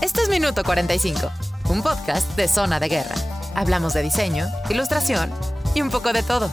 Esto es Minuto 45, un podcast de Zona de Guerra. Hablamos de diseño, ilustración y un poco de todo,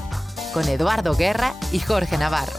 con Eduardo Guerra y Jorge Navarro.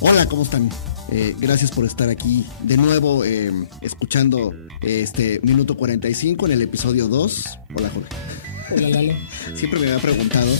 Hola, ¿cómo están? Eh, gracias por estar aquí de nuevo eh, escuchando eh, este minuto 45 en el episodio 2. Hola Jorge. Hola Lalo. Siempre me había preguntado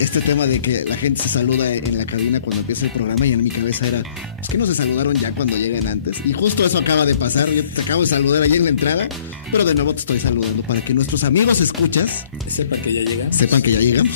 este tema de que la gente se saluda en la cabina cuando empieza el programa y en mi cabeza era, es que no se saludaron ya cuando lleguen antes. Y justo eso acaba de pasar, yo te acabo de saludar ahí en la entrada, pero de nuevo te estoy saludando para que nuestros amigos escuchas sepan que ya llegamos. Sepan que ya llegamos.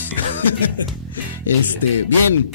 este, bien,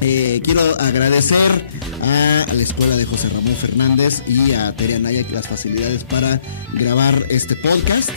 eh, quiero agradecer a, la escuela de José Ramón Fernández y a Tere Anaya las facilidades para grabar este podcast,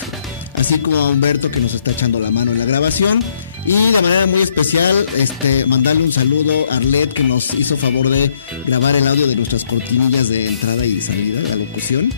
así como a Humberto que nos está echando la mano en la grabación. Y de manera muy especial, este, mandarle un saludo a Arlet que nos hizo favor de grabar el audio de nuestras cortinillas de entrada y salida, de locución,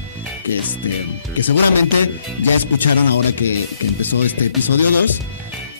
que, este, que seguramente ya escucharon ahora que, empezó este episodio 2.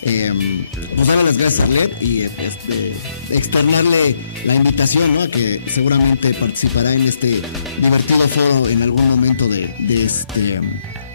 Eh, pues darle las gracias a Arlet y este, externarle la invitación a que seguramente participará en este divertido foro en algún momento de, este,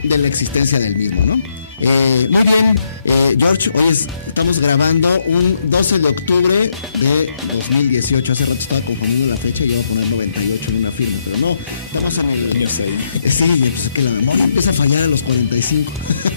de la existencia del mismo, ¿no? Eh, muy bien, eh, George, hoy estamos grabando un 12 de octubre de 2018. Hace rato estaba confundiendo la fecha y iba a poner 98 en una firma, pero no, estamos en el. Yo sé. Sí, pues es que la memoria empieza a fallar a los 45.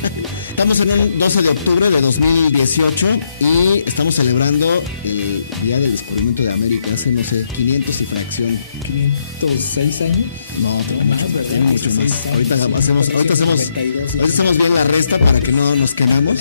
estamos en el 12 de octubre de 2018 y estamos celebrando el Día del Descubrimiento de América hace, no sé, 500 y fracción. ¿506 años? No, tengo mucho, ¿verdad? mucho más. Ahorita hacemos, ahorita hacemos, ahorita hacemos bien la resta para que no nos quemamos.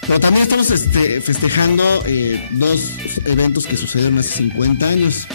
Pero también estamos este, festejando eh, dos eventos que sucedieron hace 50 años.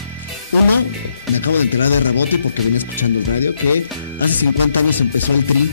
Uno, me acabo de enterar de rebote porque venía escuchando el radio, que hace 50 años empezó el TRI,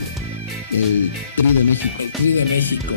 el TRI de México. El Tri de México.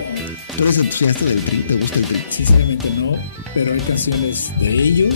¿Tú eres entusiasta del TRI? ¿Te gusta el TRI? Sinceramente no, pero hay canciones de ellos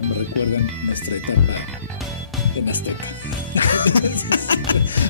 que me recuerdan nuestra etapa en Azteca.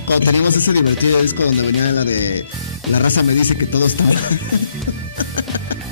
Cuando teníamos ese divertido disco donde venía la de La raza me dice que todo está...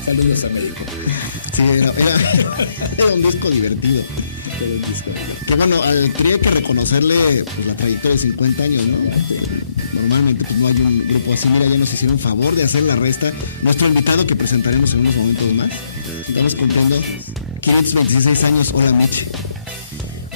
Saludos a México. Sí, era, era, era un disco divertido. Disco. Que bueno, al hay que reconocerle pues, la trayectoria de 50 años, ¿no? Normalmente pues no hay un grupo así. Mira, ya nos hicieron favor de hacer la resta. Nuestro invitado que presentaremos en unos momentos más. Estamos cumpliendo 526 años. Hola, Mitch.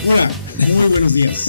Hola, muy buenos días.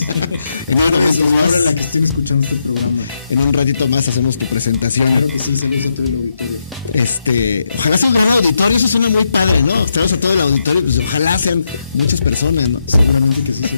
En un, ratito Ahora la más, que estén escuchando este programa. en un ratito más hacemos tu presentación. Claro que sí, saludos a todo el auditorio. Este, ojalá sea un gran auditorio, eso suena muy padre, ¿no? Saludos a todo el auditorio, pues ojalá sean muchas personas, ¿no? Seguramente que sí.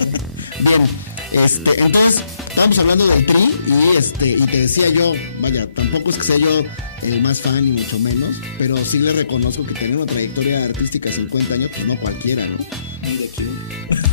Bien, este, entonces, estábamos hablando del tri y este, y te decía yo, vaya, tampoco es que sea yo el más fan ni mucho menos, pero sí le reconozco que tener una trayectoria artística de 50 años, pues no cualquiera, ¿no? Aquí.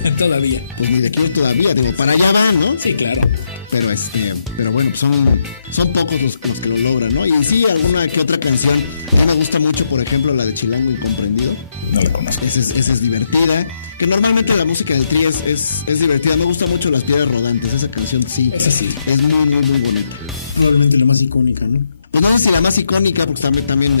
Todavía. Pues ni de aquí todavía, digo, para allá van, ¿no? Sí, claro. Pero este, pero bueno, pues son, son pocos los, los que lo logran, ¿no? Y sí, alguna que otra canción, no me gusta mucho, por ejemplo, la de Chilango Incomprendido. No la conozco. Esa es, esa es divertida. Que normalmente la música del tri es, es, es divertida. Me gusta mucho Las Piedras Rodantes. Esa canción sí. Esa sí. Es muy, muy, muy bonita. Probablemente la más icónica, ¿no? Pues no sé si la más icónica, porque también, también en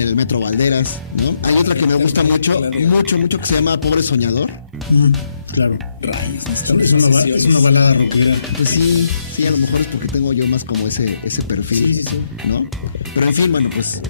el Metro Valderas, ¿no? Hay otra que me gusta mucho, mucho, mucho, que se llama Pobre Soñador. Mm, claro. Es una, es una balada rockera. Pues sí, sí, a lo mejor es porque tengo yo más como ese, ese perfil, Sí, sí, sí. ¿no? Pero en fin, bueno, pues,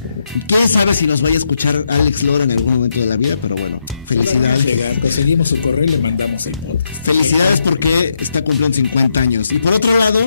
quién sabe si nos vaya a escuchar Alex Lora en algún momento de la vida, pero bueno, felicidades. Llegar, conseguimos su correo y le mandamos el podcast. Felicidades porque está cumpliendo 50 años. Y por otro lado,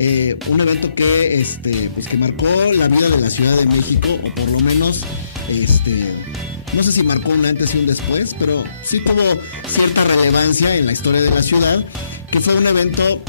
eh, un evento que este pues que marcó la vida de la Ciudad de México, o por lo menos, este no sé si marcó un antes y un después, pero sí tuvo cierta relevancia en la historia de la ciudad, que fue un evento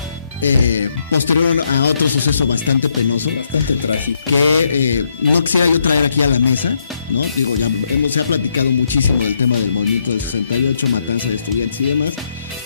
eh, posterior a otro suceso bastante penoso Bastante trágico. que eh, no quisiera yo traer aquí a la mesa, ¿no? Digo, ya hemos, se ha platicado muchísimo del tema del movimiento del 68, matanza de estudiantes y demás.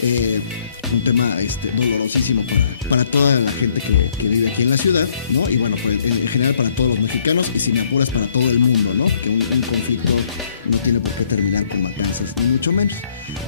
Eh, un tema este, dolorosísimo para, toda la gente que, vive aquí en la ciudad, ¿no? Y bueno, pues en, en general para todos los mexicanos y si me apuras para todo el mundo, ¿no? Que un, un conflicto no tiene por qué terminar con matanzas, ni mucho menos.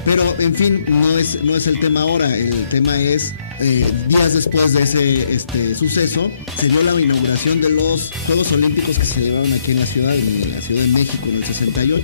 Pero, en fin, no es, no es el tema ahora, el tema es eh, días después de ese este, suceso, se dio la inauguración de los Juegos Olímpicos que se llevaron aquí en la ciudad, en la Ciudad de México en el 68,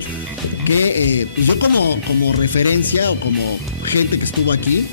que eh, pues yo como, como referencia o como gente que estuvo aquí,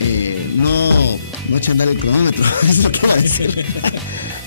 eh, no, no eché andar el cronómetro, es lo que iba a decir.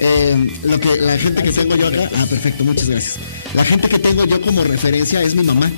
Eh, lo que la gente que tengo yo acá, ah, perfecto, muchas gracias. La gente que tengo yo como referencia es mi mamá,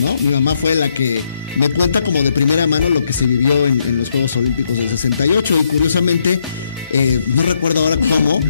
¿no? Mi mamá fue la que me cuenta como de primera mano lo que se vivió en, en los Juegos Olímpicos del 68 y curiosamente, no recuerdo ahora cómo,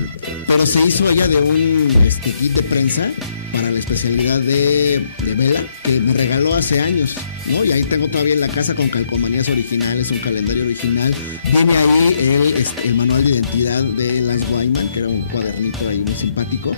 pero se hizo ella de un este, kit de prensa para la especialidad de, de vela que me regaló hace años, ¿no? Y ahí tengo todavía en la casa con calcomanías originales, un calendario original. Viene ahí el, este, manual de identidad de Lance Wyman, que era un cuadernito ahí muy simpático.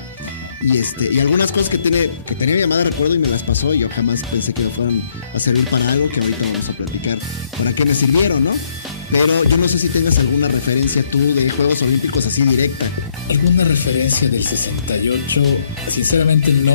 Y este, y algunas cosas que tiene, que tenía mi llamada recuerdo y me las pasó y yo jamás pensé que me fueran a servir para algo que ahorita vamos a platicar para qué me sirvieron, ¿no? Pero yo no sé si tengas alguna referencia tú de Juegos Olímpicos así directa. ¿Alguna referencia del 68? Sinceramente no,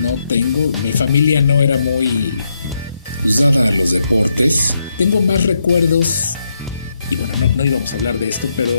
no tengo. Mi familia no era muy usada a los deportes. Tengo más recuerdos, y bueno, no, no íbamos a hablar de esto, pero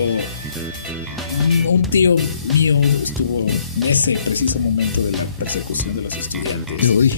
un, un tío mío estuvo en ese preciso momento de la persecución de los estudiantes Uy,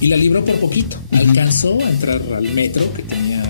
y la libró por poquito. Alcanzó a entrar al metro, que tenía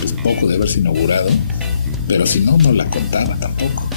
pues, poco de haberse inaugurado, pero si no, no la contaba tampoco.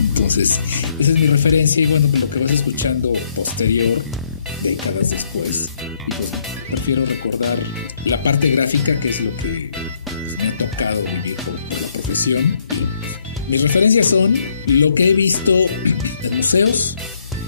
Entonces, esa es mi referencia y bueno, pues lo que vas escuchando posterior, décadas después, y pues prefiero recordar la parte gráfica, que es lo que me ha tocado vivir por, la profesión. Mis referencias son lo que he visto en museos,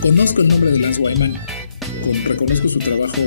conozco el nombre de Lance Wyman, con- reconozco su trabajo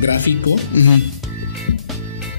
gráfico,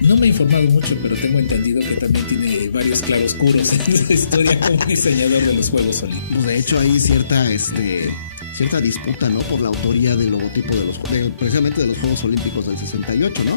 no me he informado mucho, pero tengo entendido que también tiene varios claroscuros en su historia como diseñador de los Juegos Olímpicos. pues de hecho hay cierta este cierta disputa, ¿no? Por la autoría del logotipo de los de- precisamente de los Juegos Olímpicos del 68, ¿no?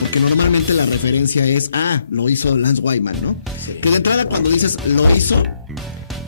Porque normalmente la referencia es, ah, lo hizo Lance Wyman, ¿no? Que de entrada cuando dices lo hizo,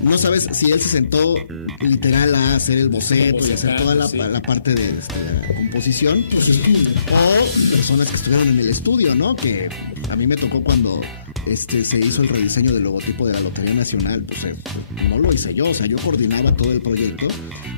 no sabes si él se sentó literal a hacer el boceto y hacer toda la, Sí. la parte de, este, la composición. O personas que estuvieron en el estudio, ¿no? Que a mí me tocó cuando este se hizo el rediseño del logotipo de la Lotería Nacional, pues eh, no lo hice yo, o sea, yo coordinaba todo el proyecto,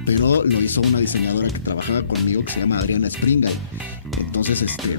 pero lo hizo una diseñadora que trabajaba conmigo que se llama Adriana Springal. Entonces, este,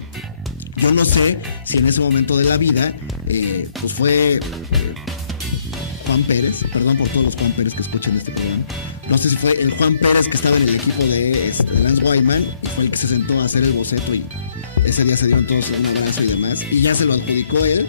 yo no sé si en ese momento de la vida, eh, pues fue eh, Juan Pérez, perdón por todos los Juan Pérez que escuchan este programa. No sé si fue el Juan Pérez que estaba en el equipo de, este, de Lance Wyman y fue el que se sentó a hacer el boceto y ese día se dieron todos un abrazo y demás y ya se lo adjudicó él.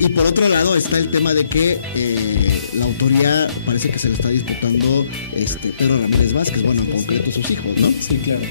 Y por otro lado está el tema de que eh, la autoría parece que se le está disputando este, Pedro Ramírez Vázquez, bueno, en concreto sus hijos, ¿no? Sí, claro.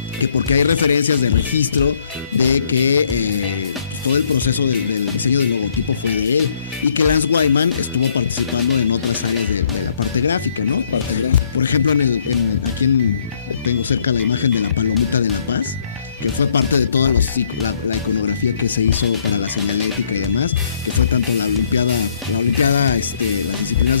que porque hay referencias de registro de que eh, todo el proceso del, del diseño del logotipo fue de él y que Lance Wyman estuvo participando en otras áreas de, de la parte gráfica, ¿no? Parte gráfica. Por ejemplo, en el, en- aquí en- tengo cerca la imagen de la palomita de la paz, que fue parte de toda los, la, la iconografía que se hizo para la señalética y demás, que fue tanto la olimpiada, la olimpiada, este, las disciplinas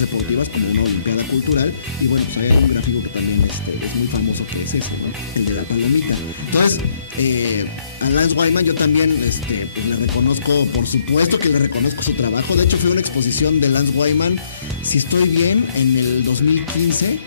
deportivas como una olimpiada cultural, y bueno, pues hay un gráfico que también este, es muy famoso que es ese, ¿no? El de la palomita. Entonces, eh, a Lance Wyman yo también este, pues, le reconozco, por supuesto que le reconozco su trabajo. De hecho, fue una exposición de Lance Wyman, si estoy bien, en el 2015,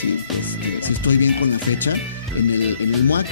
si, este, si estoy bien con la fecha, en el, en el MUAC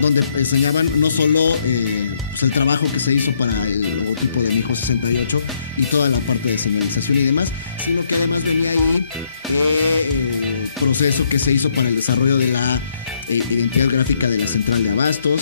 donde enseñaban no solo eh, pues, el trabajo que se hizo para el logotipo de mi hijo 68 y toda la parte de señalización y demás, sino que además venía ahí eh, el proceso que se hizo para el desarrollo de la eh, identidad gráfica de la central de abastos,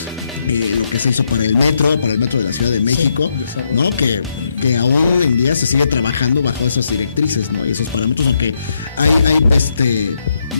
eh, lo que se hizo para el metro, para el metro de la Ciudad de México, ¿no? Que, que aún en día se sigue trabajando bajo esas directrices, ¿no? Y esos parámetros, aunque hay, hay, este,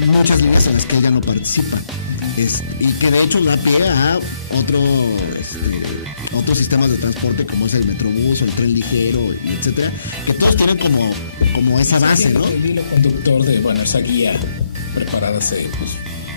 muchas líneas en las que ella no participa. Es- y que de hecho da pie a otro, este, otros sistemas de transporte como es el metrobús o el tren ligero, y etcétera, que todos tienen como, como esa base, ¿no? El hilo conductor de, bueno, esa guía preparada hace pues,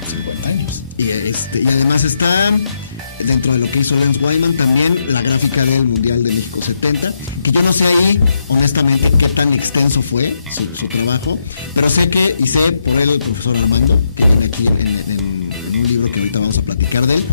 50 años. Y, este, y además está dentro de lo que hizo Lance Wyman también la gráfica del Mundial de México 70, que yo no sé ahí honestamente qué tan extenso fue su, trabajo, pero sé que, y sé por él el profesor Armando, que viene aquí en un libro que ahorita vamos a platicar de él,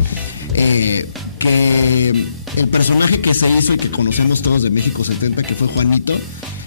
eh, que el personaje que se hizo y que conocemos todos de México 70, que fue Juanito,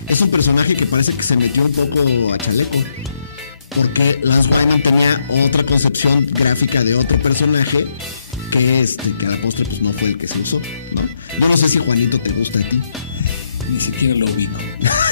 es un personaje que parece que se metió un poco a chaleco. Porque Lance Wyman tenía otra concepción gráfica de otro personaje que, este, que a la postre pues no fue el que se usó, ¿no? No, no sé si Juanito te gusta a ti. Ni siquiera lo ubico.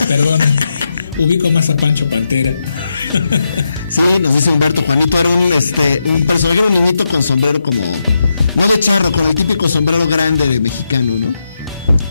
Perdón. ubico más a Pancho Pantera. Sí, nos dice Humberto Juanito era un, este, un personaje, un niñito con sombrero como, no de charro, con el típico sombrero grande de mexicano, ¿no?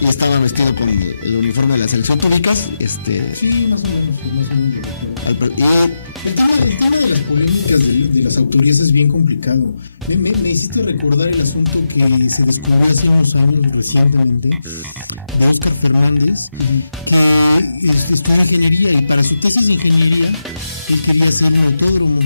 Y estaba vestido con el, el uniforme de la selección. ¿Tú ubicas? Este, Sí, más o menos, más o menos. Y- El tema, de las polémicas de, las autorías es bien complicado. Me, me, me hiciste recordar el asunto que se descubrió hace unos años recientemente de Oscar Fernández, que es- estudia ingeniería y para su tesis de ingeniería él quería hacer un autódromo,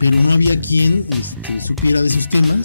pero no había quien este, supiera de esos temas.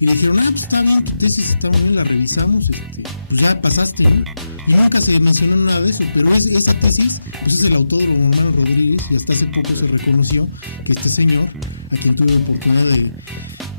Y le dijeron, ah, pues está tu tesis está bien, la revisamos, este, ya pasaste. Y nunca se mencionó nada de eso, pero es- esa tesis, pues es el autódromo Manuel Rodríguez, y hasta hace poco se reconoció que este señor, a quien tuve la oportunidad de,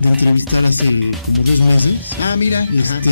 de entrevistar hace como dos meses, ah, mira, este,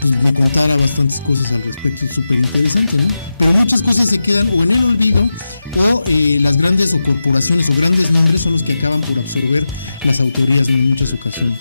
pues me contaba bastantes cosas al respecto, súper interesante, ¿no? Pero muchas cosas se quedan o en el olvido, o eh, las grandes o corporaciones o grandes nombres son los que acaban por absorber las autorías en muchas ocasiones.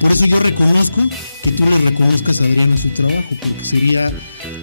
Por eso yo reconozco que tú le reconozcas a Adriano su trabajo, porque sería,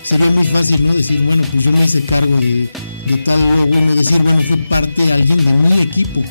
sería muy fácil, ¿no? Decir, bueno, pues yo me hice cargo de, de todo, bueno, decir, bueno, fue parte de alguien de mi equipo,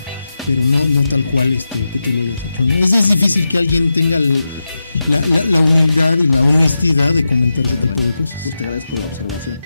pero no, no tal cual este, que te lo digo. Es difícil que alguien tenga la, y la honestidad de comentar ese tipo de cosas. pues te agradezco la observación.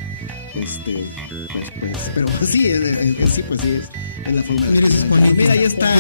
Este, pues, pues, pero pues, sí, es, es- sí, pues sí, es, es la forma de. Mira, ahí está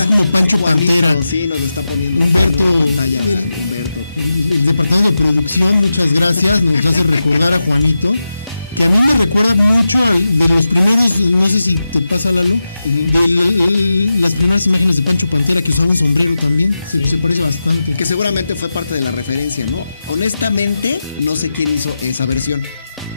Juanito, sí, nos está poniendo en pantalla Humberto. Departamento de producción, muchas gracias, nos hace recordar a Juanito. Que ahora recuerdo mucho de los primeros, no sé si te pasa la luz, las primeras imágenes de Pancho Pantera que un sombrero también, se, se parece bastante. Que seguramente fue parte de la referencia, ¿no? Honestamente, no sé quién hizo esa versión,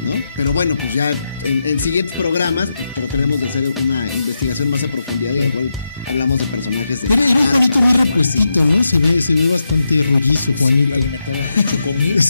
¿no? Pero bueno, pues ya en, en siguientes programas trataremos de hacer una investigación más a profundidad la cual hablamos de personajes de... Pesito, ¿no? Se ve, se ve bastante rollizo, Juanito.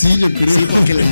Sí, le creo. Sí, porque la,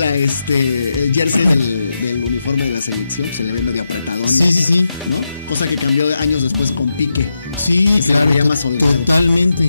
la, este, el jersey del, del uniforme de la selección se le ve medio apretadón, Sí, sí, sí. ¿no? Cosa que cambió años después con Pique. Sí, Y se la veía más holgado. Totalmente.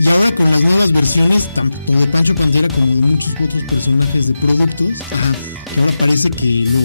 Y ahora con las nuevas versiones, tanto de Pancho Pantera como de muchos otros personajes de productos, ahora parece que lo,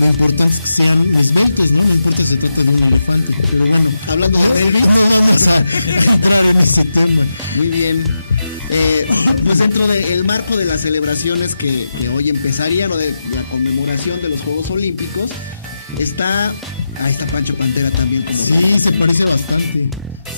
lo importante sean los guantes, ¿no? No importa si trata de un elefante, pero bueno. Hablando de tema. Muy bien. Eh, pues dentro del marco de las celebraciones que, que hoy empezarían o de la conmemoración de los Juegos Olímpicos, está. Ahí está Pancho Pantera también como. Sí, se parece bastante.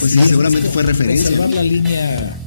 Pues sí, seguramente fue referencia. ¿no? la línea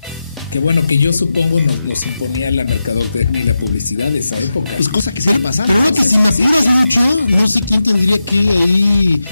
que bueno, que yo supongo nos, nos imponía la mercadotecnia y la publicidad de esa época. Pues cosa que se hacía mucho, no sé quién tendría que ahí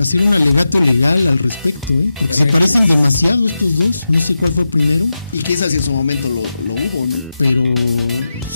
hacer un alegato legal al respecto, ¿eh? Porque se parecen demasiado estos dos, no sé cuál fue primero, Y si en su momento lo, lo hubo, ¿no? pero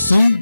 son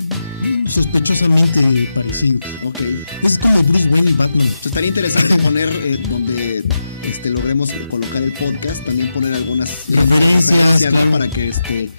sospechosamente parecidos. Ok. Es como Bruce Wayne y Batman. Estaría interesante poner eh, donde este, logremos colocar el podcast, también poner algunas referencias ¿no? para que este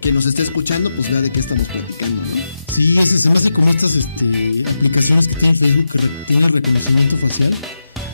quien nos esté escuchando pues vea de qué estamos platicando, ¿no? Sí, ese se hace como estas este, aplicaciones que tiene Facebook que tienen reconocimiento facial.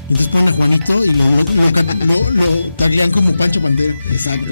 Entonces ponen a Juanito y lo, lo, lo, lo como Pancho Pantera. Exacto.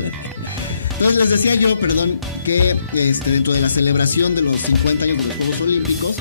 Entonces les decía yo, perdón, que este, dentro de la celebración de los 50 años de los Juegos Olímpicos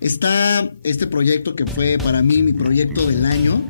está este proyecto que fue para mí mi proyecto del año,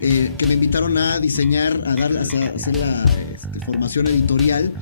eh, que me invitaron a diseñar, a dar, a hacer, la este, formación editorial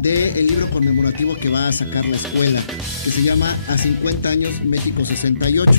del libro conmemorativo que va a sacar la escuela, que se llama A 50 años México 68.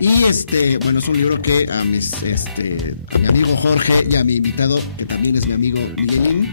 Y este, bueno, es un libro que a mis, este, a mi amigo Jorge y a mi invitado, que también es mi amigo Miguelín,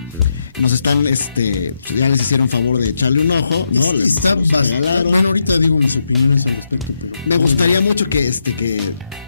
nos están, este, ya les hicieron favor de echarle un ojo, ¿no? Les Está regalaron. Bueno, ahorita digo mis opiniones al respecto, pero Me gustaría mucho que, este, que,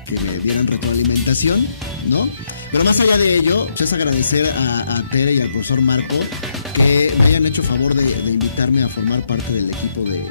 que dieran retroalimentación, ¿no? Pero más allá de ello, pues es agradecer a, a Tere y al profesor Marco que me hayan hecho favor de, de invitarme a formar parte del equipo de,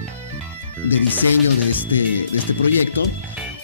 de diseño de este, de este proyecto.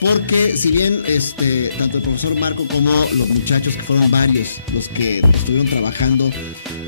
Porque si bien este, tanto el profesor Marco como los muchachos, que fueron varios los que estuvieron trabajando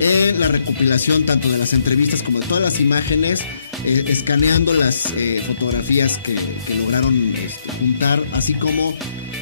en la recopilación tanto de las entrevistas como de todas las imágenes, eh, escaneando las eh, fotografías que, lograron este, juntar, así como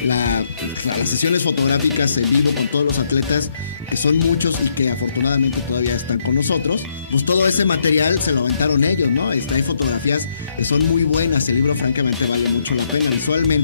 la- las sesiones fotográficas en vivo con todos los atletas, que son muchos y que afortunadamente todavía están con nosotros, pues todo ese material se lo aventaron ellos, ¿no? Este, hay fotografías que son muy buenas, el libro francamente vale mucho la pena. Visualmente,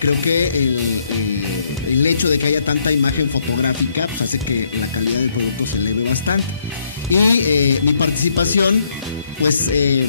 creo que el, el- hecho de que haya tanta imagen fotográfica, pues hace que la calidad del producto se eleve bastante. Y eh, mi participación, pues... eh,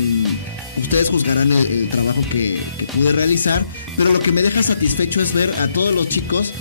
Ustedes juzgarán el, trabajo que, que pude realizar, pero lo que me deja satisfecho es ver a todos los chicos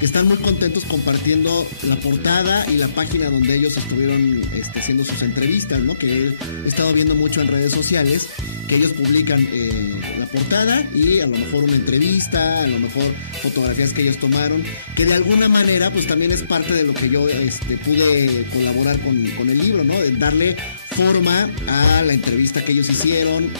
que están muy contentos compartiendo la portada y la página donde ellos estuvieron este, haciendo sus entrevistas, ¿no? Que he estado viendo mucho en redes sociales, que ellos publican eh, la portada y a lo mejor una entrevista, a lo mejor fotografías que ellos tomaron, que de alguna manera pues también es parte de lo que yo este, pude colaborar con, con el libro, ¿no? De darle forma a la entrevista que ellos hicieron,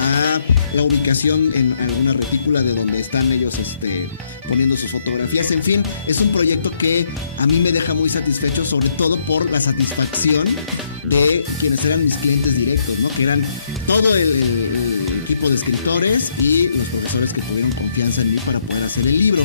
a la ubicación en alguna retícula de donde están ellos este, poniendo sus fotografías. En fin, es un proyecto que a mí me deja muy satisfecho, sobre todo por la satisfacción de quienes eran mis clientes directos, ¿no? Que eran todo el, el- equipo de escritores y los profesores que tuvieron confianza en mí para poder hacer el libro.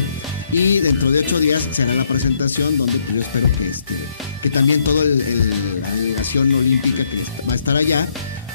Y dentro de ocho días se hará la presentación donde pues, yo espero que este que también el- la delegación olímpica que va a estar allá,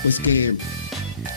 pues que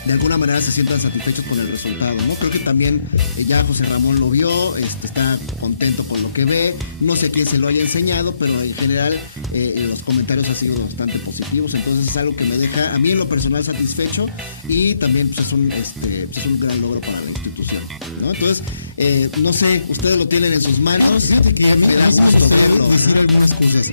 de alguna manera se sientan satisfechos con el resultado, ¿no? Creo que también eh, ya José Ramón lo vio, este, está contento con lo que ve, no sé quién se lo haya enseñado, pero en general eh, eh, los comentarios han sido bastante positivos, entonces es algo que me deja a mí en lo personal satisfecho y también pues, es, un, este, pues, es un gran logro para la institución, ¿no? Entonces, eh, no sé, ustedes lo tienen en sus manos, me da gusto verlo. algunas cosas.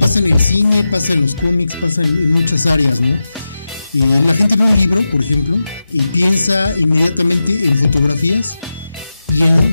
Pasa en el cine, pasa en los cómics, pasa en muchas áreas, ¿no? La gente ve un libro, por ejemplo, y piensa inmediatamente en fotografías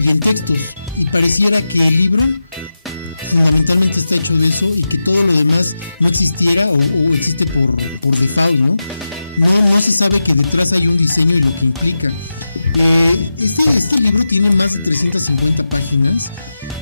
y, en textos. Y pareciera que el libro fundamentalmente está hecho de eso y que todo lo demás no existiera o, existe por, por default, ¿no? No, se sabe que detrás hay un diseño y lo que implica. Eh, Este, este libro tiene más de 350 páginas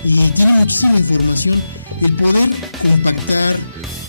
y tiene muchísima información. El poder compactar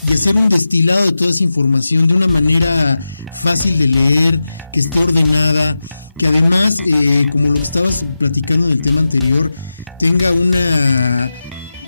y hacer un destilado de toda esa información de una manera fácil de leer, que esté ordenada, que además, eh, como lo estabas platicando en el tema anterior, tenga una,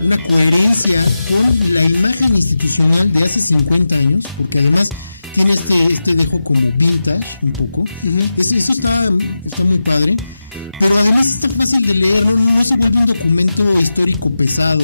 una coherencia con la imagen institucional de hace 50 años, porque además tiene este, este dejo como vintage un poco. eso, eso está, está muy padre. Pero además está fácil de leer, no, vuelve un documento histórico pesado.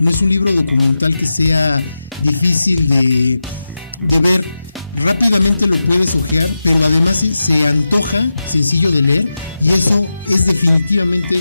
No es un libro documental que sea difícil de, de ver. Rápidamente lo puedes ojear, pero además se, se antoja sencillo de leer y eso es definitivamente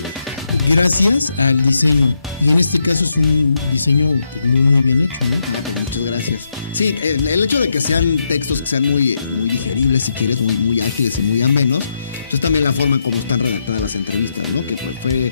gracias al diseño. Y en este caso es un diseño pues, muy, muy bien hecho. ¿no? Muchas gracias. Sí, el, hecho de que sean textos que sean muy, muy digeribles, si quieres, muy, muy ágiles y muy amenos, pues es también la forma en cómo están redactadas las entrevistas, ¿no? Que fue, fue,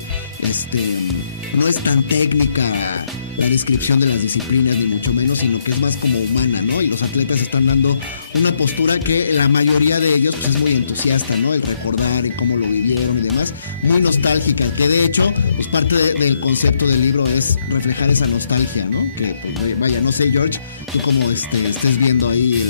este, no es tan técnica la descripción de las disciplinas, ni mucho menos, sino que es más como humana, ¿no? Y los atletas están dando una postura que la mayoría de ellos pues, es muy entusiasta, ¿no? El recordar y cómo lo vivieron y demás, muy nostálgica, que de hecho, pues parte de- del concepto del libro es reflejar esa nostalgia, ¿no? Que, pues, vaya, no sé, George, tú como este, estés viendo ahí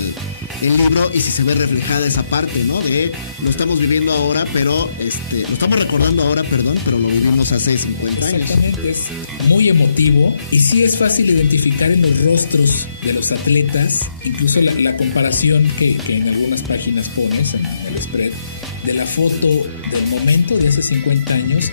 el, libro y si se ve reflejada esa parte, ¿no? De lo estamos viviendo ahora, pero este, lo estamos recordando ahora, perdón, pero lo vivimos hace 50 años. Exactamente, es muy emotivo sí es fácil identificar en los rostros de los atletas, incluso la, comparación que, que en algunas páginas pones en el spread de la foto del momento de hace 50 años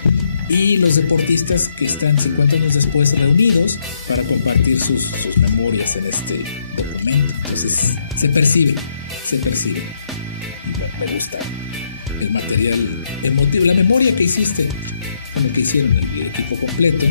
y los deportistas que están 50 años después reunidos para compartir sus, sus memorias en este documento. Entonces se percibe, se percibe. Y me gusta el material emotivo, la memoria que hiciste, lo que hicieron el, equipo completo,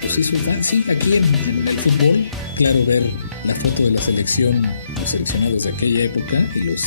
pues hizo igual, sí, aquí en, en el fútbol, claro, ver la foto de la selección, los seleccionados de aquella época y los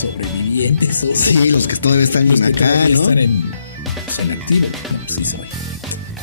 sobrevivientes o Sí, los que todavía están los que acá, todavía ¿no? están en, son activos, no, pues sí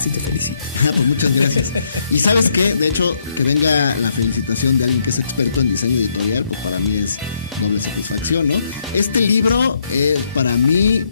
soy. Sí te felicito. Pues muchas gracias. Y sabes qué, de hecho, que venga la felicitación de alguien que es experto en diseño editorial, pues para mí es doble satisfacción, ¿no? Este libro, eh, para mí,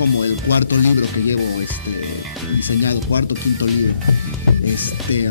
como el cuarto libro que llevo este, diseñado, cuarto, quinto libro. Este,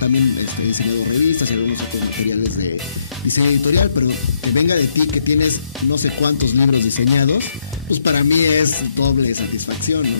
también este, he diseñado revistas y algunos otros materiales de diseño editorial, pero que venga de ti que tienes no sé cuántos libros diseñados, pues para mí es doble satisfacción, ¿no?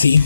Sí.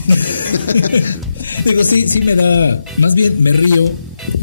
Digo, sí, sí me da, más bien me río,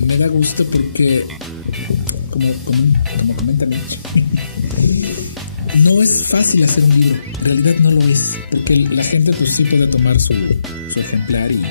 me da gusto porque, como, como, como comenta Mitch, no es fácil hacer un libro, en realidad no lo es, porque la gente pues sí puede tomar su, su ejemplar y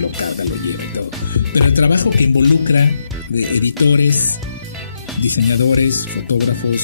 lo carga, lo lleva y todo, pero el trabajo que involucra de editores, diseñadores, fotógrafos,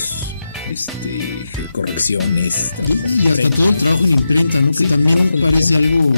este, correcciones, Y hasta todo el trabajo en imprenta, ¿no? Que también parece algo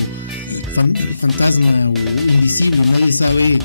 fan- fantasma o invisible, nadie sabe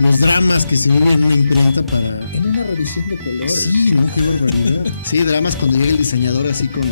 los dramas que se viven en una imprenta para... en una revisión de colores. Sí, ¿no? Sí, dramas cuando llega el diseñador así con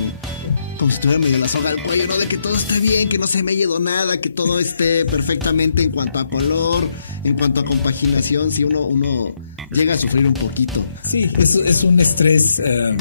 como si estuviera medio la soga al cuello, ¿no? De que todo esté bien, que no se me haya ido nada, que todo esté perfectamente en cuanto a color, en cuanto a compaginación, si uno, uno llega a sufrir un poquito. Sí, es, es un estrés eh,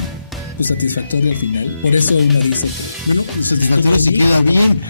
pues, satisfactorio al final. Por eso uno dice que No, pues satisfactorio se queda bien.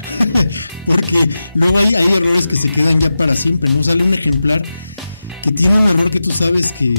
Porque luego hay, hay errores que se quedan ya para siempre. No sale un ejemplar que tiene un error que tú sabes que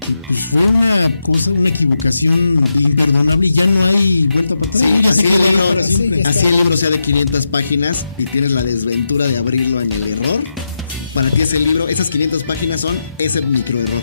pues, fue una cosa, una equivocación imperdonable y ya no hay vuelta para atrás. Así el libro, así el libro sea de 500 páginas y tienes la desventura de abrirlo en el error. Para ti ese libro, esas 500 páginas son ese microerror.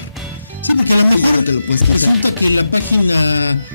Sí, porque Y no te lo puedes quitar. resulta que la página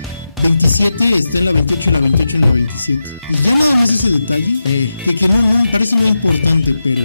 27 está en la 28, la 28 y la 27. Y ya no ese detalle. Eh. De que no, no, me parece muy importante, pero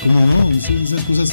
como no, sí, esas cosas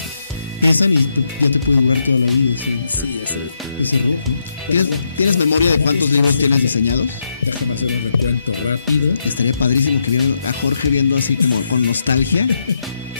pesan y te- ya te puede durar toda la vida. sí, error, ¿no? ¿Tienes, tienes memoria de cuántos libros tienes diseñados? déjame hacer un recuento rápido. Estaría padrísimo que vieran a Jorge viendo así como con nostalgia,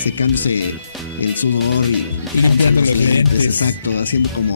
secándose el sudor y, y Limpiando los lentes. exacto, haciendo como,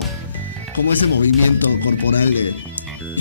como ese movimiento corporal de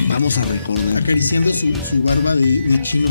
vamos a recordar. Acariciando su, su barba de, de chino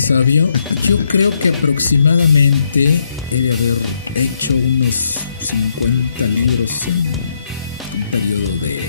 sabio, yo creo que aproximadamente he de haber hecho unos 50 libros en un periodo de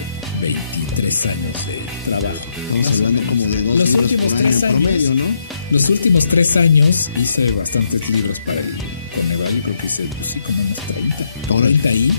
23 años de trabajo. Estamos hablando como de dos Los libros últimos por tres años. promedio, ¿no? Los últimos tres años hice bastantes libros para el Coneval, yo creo que hice pues, sí, como unos 30, Órale. 30 ahí,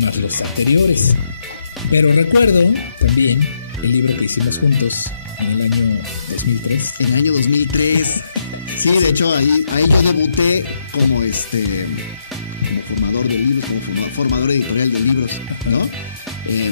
más los anteriores. Pero recuerdo también el libro que hicimos juntos en el año 2003. En el año 2003. Sí, de hecho ahí, ahí yo debuté como este como formador de libros, como forma- formador editorial de libros, ¿no? Eh,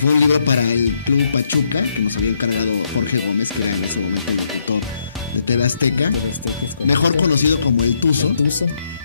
fue un libro para el Club Pachuca que nos había encargado Jorge Gómez, que era en ese momento el locutor de TV Azteca, mejor conocido como El Tuzo.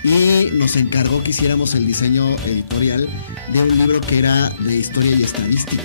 y nos encargó que hiciéramos el diseño editorial de un libro que era de historia y estadística.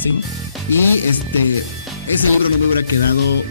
Sí. Y este, ese libro no me hubiera quedado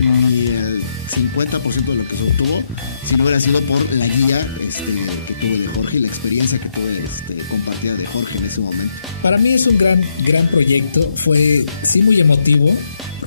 ni el 50% de lo que se obtuvo si no hubiera sido por la guía este, que tuve de Jorge y la experiencia que tuve este, compartida de Jorge en ese momento. Para mí es un gran, gran proyecto. Fue sí muy emotivo,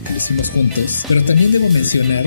porque lo hicimos juntos, pero también debo mencionar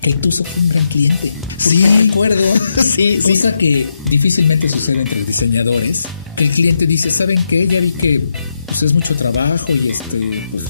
que el fue un gran cliente. Sí. Me acuerdo, Sí, sí. cosa que difícilmente sucede entre diseñadores, que el cliente dice, ¿saben qué? Ya vi que pues, es mucho trabajo y este, pues,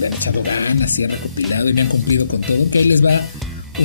le han echado ganas y han recopilado y me han cumplido con todo, que ahí les va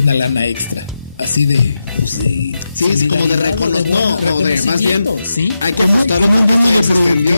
una lana extra. Así de, pues, de Sí, es como de reconocer, no, o de más bien, ¿sí? hay que ajustarlo como se escribió.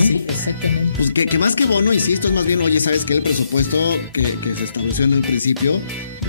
Sí, exactamente. Pues que, que más que bono, insisto, es más bien, oye, ¿sabes que El presupuesto que, que se estableció en el principio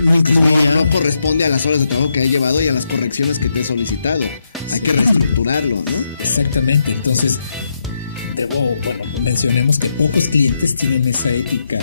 no, no corresponde a las horas de trabajo que ha llevado y a las correcciones que te he solicitado. Hay que reestructurarlo, ¿no? Exactamente, entonces debo, bueno, mencionemos que pocos clientes tienen esa ética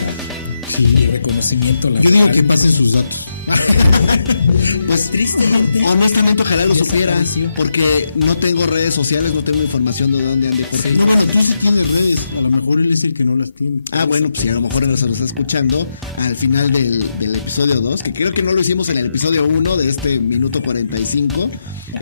y reconocimiento Yo digo laboral. que pasen sus datos. Pues Tristemente, honestamente ojalá lo supiera, porque no tengo redes sociales, no tengo información de dónde ande Jorge. No, no, sí tienes redes. Mejor él es el que no las tiene. Ah, bueno, pues si a lo mejor nos lo está escuchando al final del, del episodio 2, que creo que no lo hicimos en el episodio 1 de este minuto 45.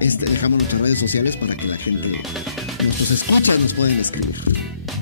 Este, dejamos nuestras redes sociales para que la gente, nuestros escuchas nos pueden escribir.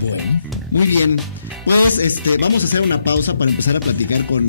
bueno, Muy bien. Pues este, vamos a hacer una pausa para empezar a platicar con,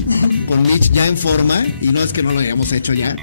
con Mitch ya en forma. Y no es que no lo hayamos hecho ya.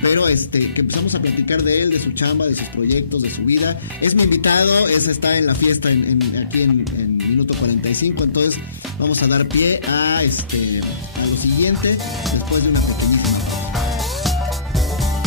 Pero este, que empezamos a platicar de él, de su chamba, de sus proyectos, de su vida. Es mi invitado, es, está en la fiesta en, en- aquí en, en minuto 45. Entonces vamos a dar pie a este a lo siguiente después de una pequeñísima.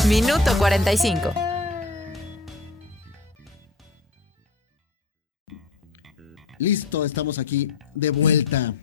Minuto 45. Listo, estamos aquí de vuelta.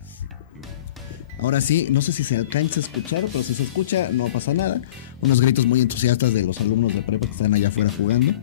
Ahora sí, no sé si se alcanza a escuchar, pero si se escucha no pasa nada. Unos gritos muy entusiastas de los alumnos de prepa que están allá afuera jugando.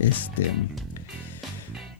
Este,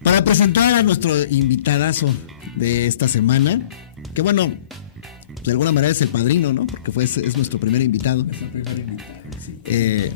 para presentar a nuestro invitadazo de esta semana, que bueno, de alguna manera es el padrino, ¿no? Porque fue, es, es nuestro primer invitado. Nuestro primer invitado, sí. Eh,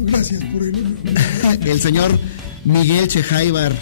Gracias por el... el señor Miguel Chejaibar,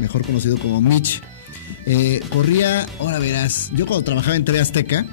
mejor conocido como Mitch, eh, corría, ahora verás, yo cuando trabajaba en TV Azteca,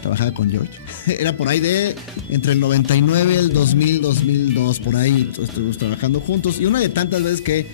trabajaba con George, era por ahí de entre el 99, el 2000, 2002, por ahí estuvimos trabajando juntos y una de tantas veces que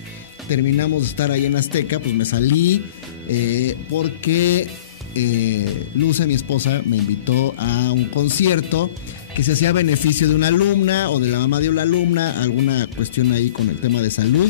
terminamos de estar ahí en Azteca, pues me salí eh, porque eh, Luce, mi esposa, me invitó a un concierto que se hacía a beneficio de una alumna o de la mamá de una alumna, alguna cuestión ahí con el tema de salud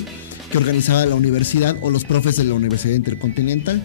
que organizaba la universidad o los profes de la Universidad Intercontinental,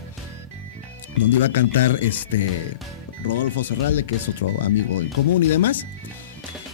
donde iba a cantar este Rodolfo Serralde, que es otro amigo en común y demás.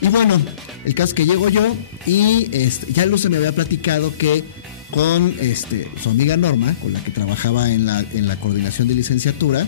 Y bueno, el caso es que llego yo y este, ya Luce me había platicado que con este, su amiga Norma, con la que trabajaba en la, en la coordinación de licenciatura,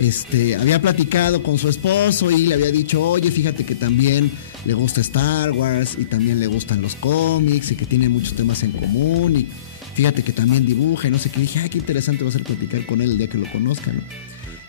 este, había platicado con su esposo y le había dicho, oye, fíjate que también le gusta Star Wars y también le gustan los cómics y que tienen muchos temas en común y fíjate que también dibuja y no sé qué. dije, ay, qué interesante va a ser platicar con él el día que lo conozcan. ¿no?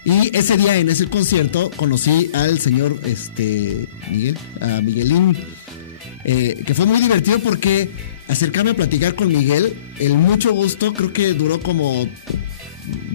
Y ese día en ese concierto conocí al señor este, Miguel, a Miguelín, eh, que fue muy divertido porque acercarme a platicar con Miguel, el mucho gusto, creo que duró como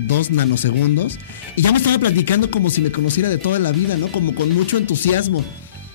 dos nanosegundos. Y ya me estaba platicando como si me conociera de toda la vida, ¿no? Como con mucho entusiasmo.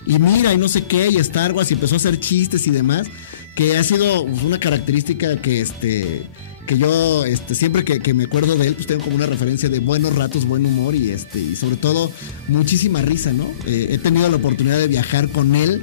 Y mira, y no sé qué, y Star Wars, y empezó a hacer chistes y demás, que ha sido una característica que este que yo este, siempre que, me acuerdo de él, pues tengo como una referencia de buenos ratos, buen humor y este, y sobre todo muchísima risa, ¿no? Eh, he tenido la oportunidad de viajar con él,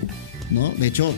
¿no? De hecho,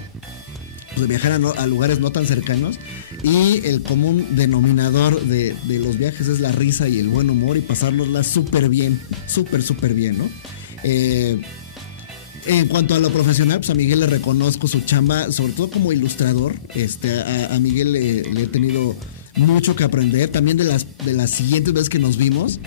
pues, de viajar a, no- a lugares no tan cercanos y el común denominador de, de los viajes es la risa y el buen humor y pasárnosla súper bien, súper, súper bien, ¿no? Eh, en cuanto a lo profesional, pues a Miguel le reconozco su chamba, sobre todo como ilustrador. Este, a, Miguel le, le he tenido mucho que aprender. También de las, de las siguientes veces que nos vimos,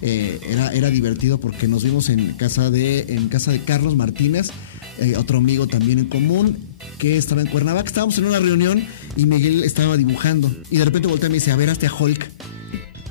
eh, era, era divertido porque nos vimos en casa de, en casa de Carlos Martínez, eh, otro amigo también en común, que estaba en Cuernavaca. Estábamos en una reunión y Miguel estaba dibujando. Y de repente voltea y me dice, a ver, hazte a Hulk.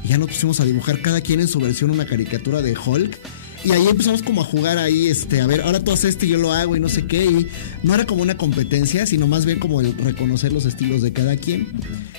Y ya nos pusimos a dibujar cada quien en su versión una caricatura de Hulk. Y ahí empezamos como a jugar ahí, este, a ver, ahora tú haces este y yo lo hago y no sé qué. Y no era como una competencia, sino más bien como reconocer los estilos de cada quien.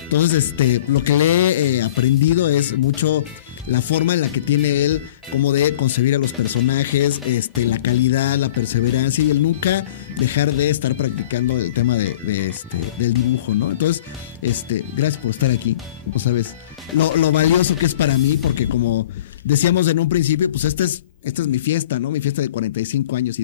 Entonces, este, lo que le he eh, aprendido es mucho la forma en la que tiene él como de concebir a los personajes, este, la calidad, la perseverancia y el nunca dejar de estar practicando el tema de, este, del dibujo, ¿no? Entonces, este, gracias por estar aquí. No sabes lo valioso que es para mí, porque como decíamos en un principio, pues esta es, esta es mi fiesta, ¿no? Mi fiesta de 45 años y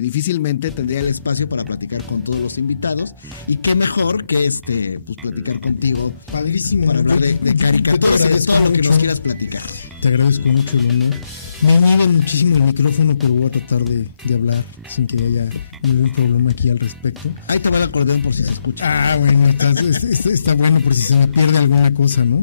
difícilmente tendría el espacio para platicar con todos los invitados. Y qué mejor que este, pues platicar contigo Padrísimo. para hablar de, caricaturas y de todo lo que nos quieras platicar. Te agradezco mucho el honor. Me mueve muchísimo el micrófono, pero voy a tratar de, de hablar sin que haya ningún problema aquí al respecto. Ahí te va el acordeón por si se escucha. Ah, bueno, está, es- es- está bueno por si se me pierde alguna cosa, ¿no?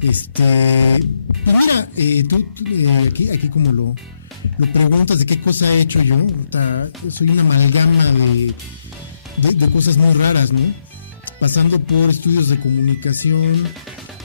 Este, pero mira, eh, tú, eh, aquí, aquí como lo, lo preguntas de qué cosa he hecho yo, yo soy una amalgama de, de, de cosas muy raras, ¿no? Pasando por estudios de comunicación,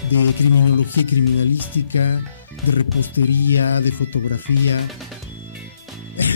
de criminología y criminalística, de repostería, de fotografía,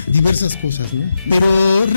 diversas cosas, ¿no? Pero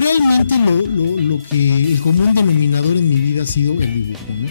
realmente lo, lo, lo que el común denominador en mi vida ha sido el dibujo, ¿no?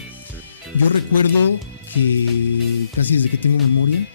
Yo recuerdo que casi desde que tengo memoria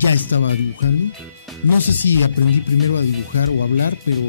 ya estaba dibujando. No sé si aprendí primero a dibujar o a hablar, pero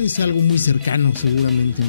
es algo muy cercano seguramente.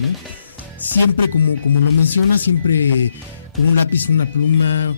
Siempre, como, como lo menciona, siempre con un lápiz, una pluma,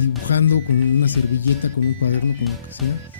dibujando con una servilleta, con un cuaderno, con lo que sea.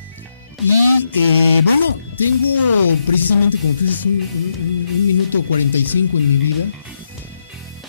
Y eh, bueno, tengo precisamente, como tú dices, un minuto 45 en mi vida.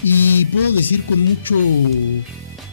Y puedo decir con mucho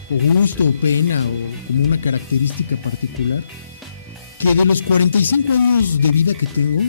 gusto o pena o como una característica particular que de los 45 años de vida que tengo,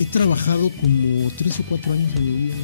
he trabajado como 3 o 4 años en mi vida.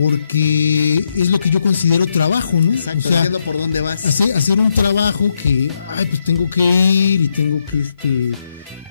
Porque es lo que yo considero trabajo, ¿no? Exacto, O sea, por dónde vas. hacer, hacer un trabajo que, ay, pues tengo que ir y tengo que este,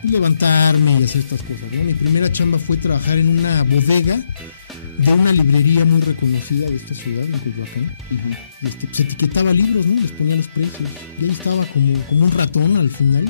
levantarme y hacer estas cosas. ¿no? Mi primera chamba fue trabajar en una bodega de una librería muy reconocida de esta ciudad, en Coyoacán. Y este, pues etiquetaba libros, ¿no? Les ponía los precios. Y ahí estaba como, como un ratón al final.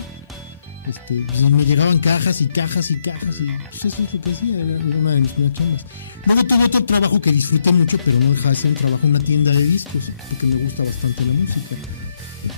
Este, pues, me llegaban cajas y cajas y cajas y pues eso es lo que hacía, era una de mis chambas. Luego tuve otro trabajo que disfruté mucho, pero no dejaba de ser un trabajo en una tienda de discos, porque me gusta bastante la música.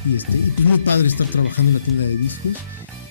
Y este, y pues muy padre estar trabajando en la tienda de discos.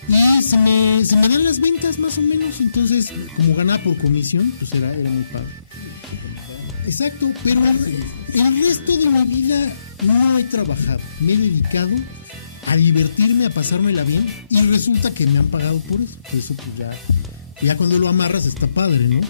Y se me, se me dan las ventas más o menos, entonces como ganaba por comisión, pues era, era muy padre. Exacto, pero el resto de mi vida no he trabajado, me he dedicado a divertirme, a pasármela bien y resulta que me han pagado por eso, eso pues ya, ya cuando lo amarras está padre, ¿no?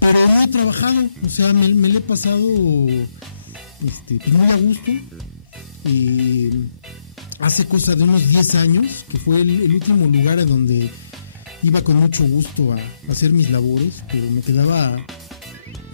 Pero no he trabajado, o sea, me, me lo he pasado este, pues, muy a gusto. Y hace cosa de unos 10 años, que fue el, el último lugar en donde iba con mucho gusto a, a hacer mis labores, pero me quedaba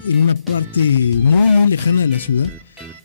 en una parte muy lejana de la ciudad.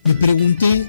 Me pregunté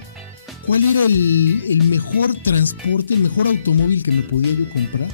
cuál era el, el mejor transporte, el mejor automóvil que me podía yo comprar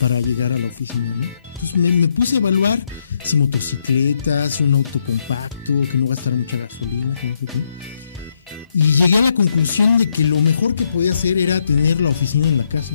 para llegar a la oficina. ¿no? Entonces me, me puse a evaluar si motocicletas, un auto compacto, que no gastara mucha gasolina, no sé qué. Y llegué a la conclusión de que lo mejor que podía hacer era tener la oficina en la casa.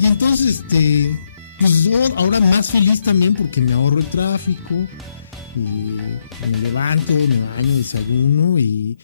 Y entonces, este, pues yo ahora más feliz también porque me ahorro el tráfico, y me levanto, me baño, desayuno y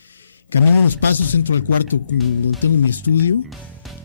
camino unos pasos, entro al cuarto donde tengo mi estudio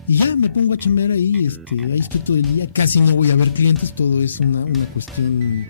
y ya me pongo a chambear ahí, este, ahí estoy todo el día, casi no voy a ver clientes, todo es una, una cuestión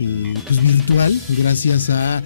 eh, pues virtual, gracias a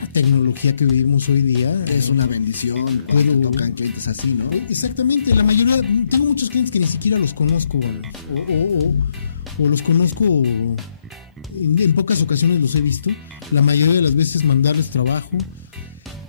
la tecnología que vivimos hoy día. Es una bendición Pero- tocan clientes así, ¿no? Exactamente, la mayoría, tengo muchos clientes que ni siquiera los conozco, o, o- o- o los conozco, en, en pocas ocasiones los he visto, la mayoría de las veces mandarles trabajo,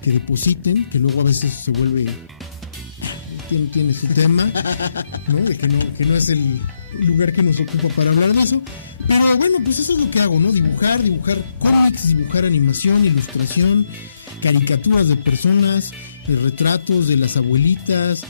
que depositen, que luego a veces se vuelve, tiene, tiene su tema, ¿no? De que no, que no es el lugar que nos ocupa para hablar de eso, pero bueno, pues eso es lo que hago, ¿no? Dibujar, dibujar cómics, dibujar animación, ilustración, caricaturas de personas, eh, retratos de las abuelitas,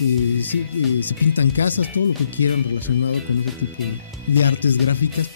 eh, se, eh, se pintan casas, todo lo que quieran relacionado con ese tipo de artes gráficas,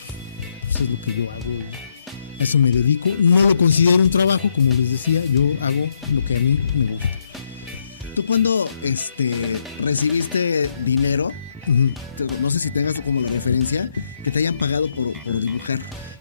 pues es lo que yo hago. A eso me dedico. No lo considero un trabajo, como les decía, yo hago lo que a mí me gusta. Tú cuando este, recibiste dinero, No sé si tengas como la referencia, que te hayan pagado por, por dibujar.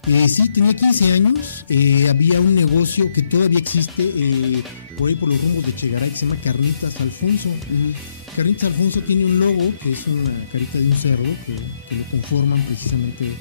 Eh, sí, tenía 15 años. eh, había un negocio que todavía existe eh, por ahí por los rumbos de Chegaray que se llama Carnitas Alfonso. Carnitas Alfonso tiene un logo que es una carita de un cerdo que, que lo conforman precisamente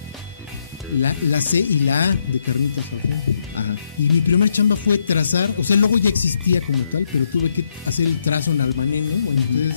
la, la C y la A de Carnitas Alfonso. Ajá. Y mi primer chamba fue trazar, o sea, el logo ya existía como tal, pero tuve que hacer el trazo en albaneno. Bueno, entonces,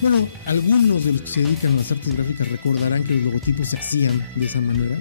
bueno, algunos de los que se dedican a las artes gráficas recordarán que los logotipos se hacían de esa manera.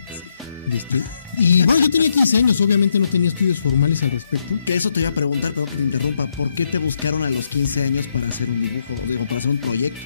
Y, y bueno, yo tenía 15 años, obviamente no tenía estudios formales al respecto. Que eso te iba a preguntar, perdón que te interrumpa, ¿por qué te buscaron a los 15 años para hacer un dibujo, digo, para hacer un proyecto?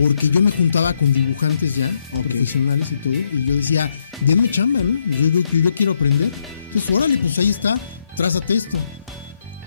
porque yo me juntaba con dibujantes ya, profesionales y todo, y yo decía, denme chamba, ¿no? Yo, yo, yo quiero aprender. Entonces, órale, pues ahí está, trázate esto.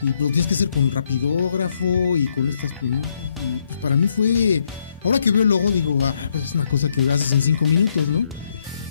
Y pues, lo tienes que hacer con rapidógrafo y con estas. Y, pues, para mí fue, ahora que veo el logo, digo, ah, pues es una cosa que haces en cinco minutos, ¿no?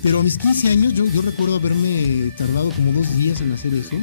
Pero a mis 15 años yo, yo recuerdo haberme tardado como dos días en hacer eso.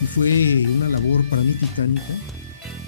Y fue una labor para mí titánica.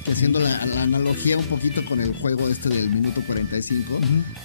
Que haciendo la, la analogía un poquito con el juego este del minuto 45,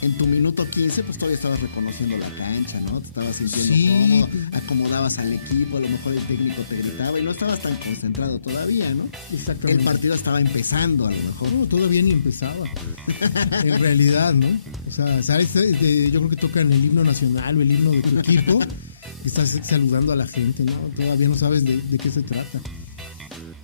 en tu minuto 15 pues todavía estabas reconociendo la cancha, ¿no? Te estabas sintiendo Sí. cómodo, acomodabas al equipo, a lo mejor el técnico te gritaba y no estabas tan concentrado todavía, ¿no? Exactamente. El partido estaba empezando a lo mejor. No, todavía ni empezaba. en realidad, ¿no? O sea, ¿sabes? Yo creo que tocan el himno nacional o el himno de tu equipo. y estás saludando a la gente, ¿no? Todavía no sabes de, de qué se trata.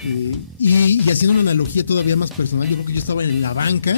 Eh, y, y haciendo una analogía todavía más personal, yo creo que yo estaba en la banca,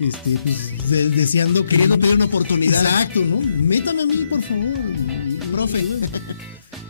este, pues, de- deseando que. Queriendo pedir una oportunidad. Exacto, ¿no? Métame a mí, por favor. Profe.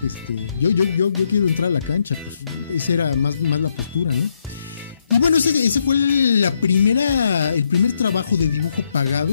Este, yo, yo, yo, yo quiero entrar a la cancha, pues, esa era más, más la postura, ¿no? Y bueno, ese, ese fue la primera, el primer trabajo de dibujo pagado.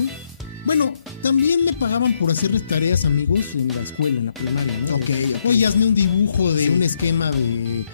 Bueno, también me pagaban por hacerles tareas, amigos, en la escuela, en la primaria, ¿no? Ok, De, ok. Oye, hazme un dibujo de un esquema de,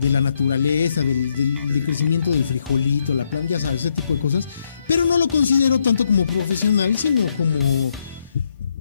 de la naturaleza, del, crecimiento del frijolito, la planta, ya sabes, ese tipo de cosas. Pero no lo considero tanto como profesional, sino como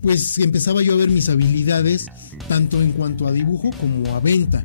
pues empezaba yo a ver mis habilidades tanto en cuanto a dibujo como a venta.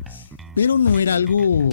Pero no era algo,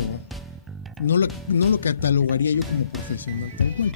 no lo, no lo catalogaría yo como profesional tal cual.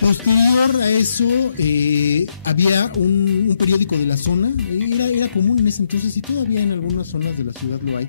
Posterior a eso, eh, había un, periódico de la zona, eh, era, era común en ese entonces y todavía en algunas zonas de la ciudad lo hay.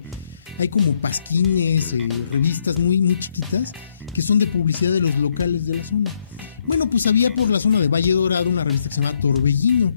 Hay como pasquines, eh, revistas muy, muy chiquitas que son de publicidad de los locales de la zona. Bueno, pues había por la zona de Valle Dorado una revista que se llama Torbellino.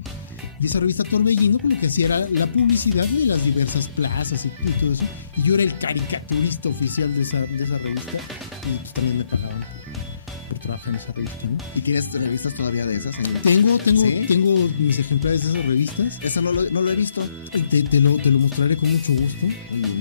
Y esa revista Torbellino, pues, lo que hacía era la publicidad de las diversas plazas y, y todo eso. Y yo era el caricaturista oficial de esa, de esa revista y pues, también me pagaban por, por trabajar en esa revista. ¿no? ¿Y tienes revistas todavía de esas? Tengo, tengo, ¿Sí? tengo mis ejemplares de esas revistas. Eso no lo, no lo he visto. Y te, te lo, te lo mostraré con mucho gusto.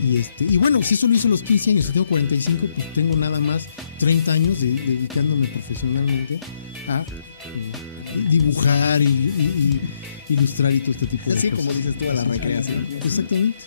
Y este y bueno, si eso lo hice a los 15 años, si tengo 45, pues tengo nada más 30 años de, dedicándome profesionalmente a eh, dibujar y, y- y ilustrar y todo este tipo de Así cosas. como dices tú, a la recreación. Exactamente.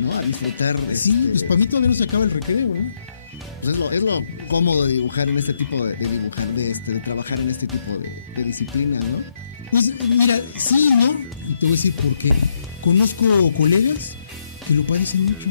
¿No? A disfrutar. Sí, este, pues para mí todavía no se acaba el recreo, ¿no? Es, lo, es lo cómodo de dibujar en este tipo de, dibujar, de, este, de trabajar en este tipo de, disciplina, ¿no? Pues mira, sí, ¿no? Y te voy a decir por qué. Conozco colegas que lo padecen mucho.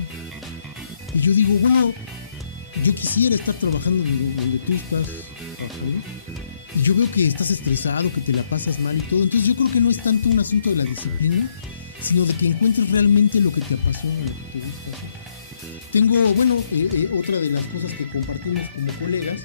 Y yo digo, bueno, yo quisiera estar trabajando donde, tú estás. Y yo veo que estás estresado, que te la pasas mal y todo. Entonces yo creo que no es tanto un asunto de la disciplina, sino de que encuentres realmente lo que te apasiona, lo que te gusta. Tengo, bueno, eh, eh, otra de las cosas que compartimos como colegas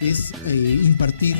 es eh, impartir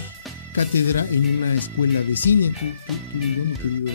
cátedra en una escuela de cine. Tú, tú, tú yo, querido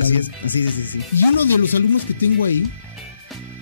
Así es, así es, sí, sí. Y uno de los alumnos que tengo ahí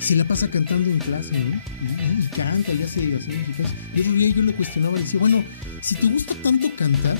se la pasa cantando en clase, ¿no? Y, y canta y hace, hace música. Y otro día yo le cuestionaba y decía, bueno, si te gusta tanto cantar,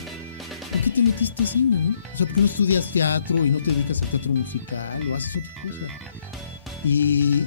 ¿por qué te metiste cine, no? O sea, ¿por qué no estudias teatro y no te dedicas a teatro musical o haces otra cosa? Y,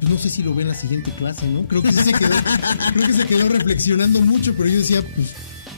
pues no sé si lo ve en la siguiente clase, ¿no? Creo que sí se quedó, creo que se quedó reflexionando mucho, pero yo decía, pues,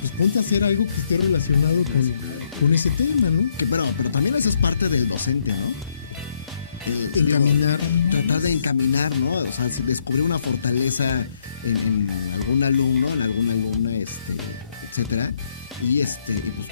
pues ponte a hacer algo que esté relacionado con, con ese tema, ¿no? Que, pero, pero también eso es parte del docente, ¿no? El- Encaminar. tratar de encaminar, ¿no? O sea, si descubrir una fortaleza en, en algún alumno, en alguna alumna, este, etcétera. Y este, y pues,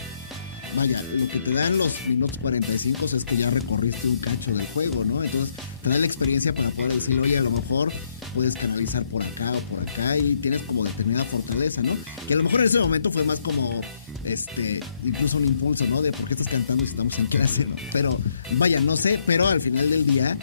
vaya, lo que te dan los minutos 45 es que ya recorriste un cacho del juego, ¿no? Entonces, te da la experiencia para poder decir, oye, a lo mejor puedes canalizar por acá o por acá y tienes como determinada fortaleza, ¿no? Que a lo mejor en ese momento fue más como, este, incluso un impulso, ¿no? De por qué estás cantando si estamos en clase, ¿no? Pero, vaya, no sé, pero al final del día,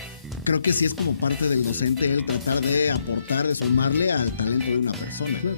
creo que sí es como parte del docente el tratar de aportar, de sumarle al talento de una persona. Claro.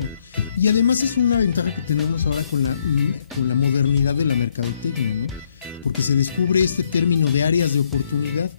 Y además es una ventaja que tenemos ahora con la, con la modernidad de la mercadotecnia, ¿no? Porque se descubre este término de áreas de oportunidad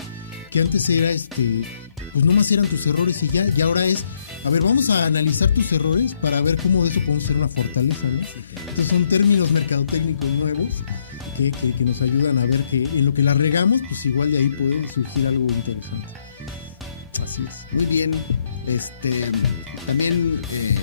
que antes era este pues nomás eran tus errores y ya, y ahora es, a ver, vamos a analizar tus errores para ver cómo de eso podemos hacer una fortaleza, ¿no? Entonces son términos mercadotécnicos nuevos que, que- nos ayudan a ver que en lo que la regamos, pues igual de ahí puede surgir algo interesante. Así es. Muy bien, este, también eh,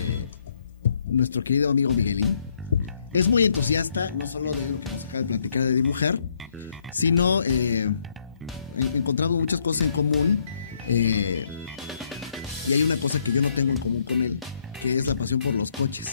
nuestro querido amigo Miguelín es muy entusiasta, no solo de lo que nos acaba de platicar de dibujar, sino eh, he encontrado muchas cosas en común. eh, y hay una cosa que yo no tengo en común con él, que es la pasión por los coches.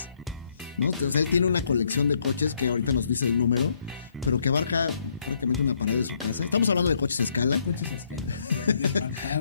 ¿No? O sea, él tiene una colección de coches que ahorita nos dice el número, pero que abarca prácticamente una pared de su casa. Estamos hablando de coches a escala.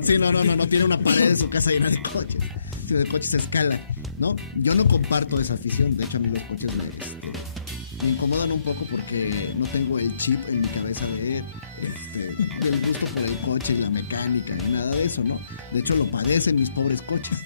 Sí, no, no, no, no tiene una pared en su casa llena de coches, sino de coches a escala, ¿no? Yo no comparto esa afición, de hecho a mí los coches me, este, me incomodan un poco porque no tengo el chip en mi cabeza de, este, del gusto por el coche y la mecánica ni nada de eso, ¿no? De hecho lo padecen mis pobres coches.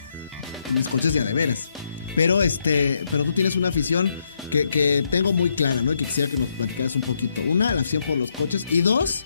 mis coches ya de veras. Pero este, pero tú tienes una afición que, que tengo muy clara, ¿no? Y que quisiera que nos platicaras un poquito. Una, la afición por los coches y dos,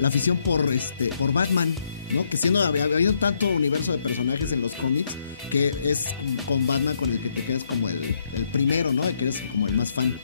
la afición por este, por Batman, ¿no? Que siendo había tanto universo de personajes en los cómics que es con Batman con el que te quedas como el, el primero, ¿no? Que eres como el más fan.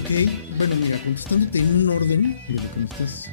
Ok, bueno, mira, contestándote en un orden de lo estás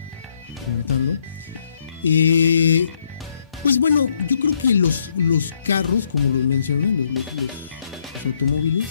comentando. Pues bueno, yo creo que los, los carros, como los mencioné, los, automóviles,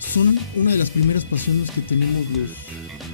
son una de las primeras pasiones que tenemos los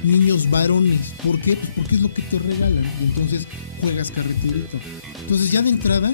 niños varones. ¿Por qué? Pues porque es lo que te regalan. Entonces juegas carreterita. Entonces ya de entrada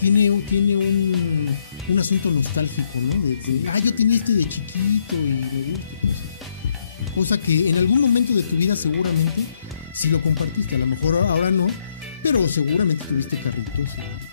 tiene, tiene un, un asunto nostálgico, ¿no? De, de, ah, yo tenía este de chiquito y me gusta. Cosa que en algún momento de tu vida seguramente si lo compartiste. A lo mejor ahora no, pero seguramente tuviste carritos.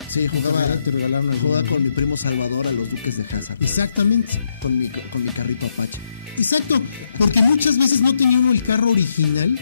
Sí, jugaba, Te regalaron jugaba con mi primo Salvador a los Duques de Hazard. Exactamente. Con mi, con mi carrito Apache. Exacto, porque muchas veces no tenía uno el carro original,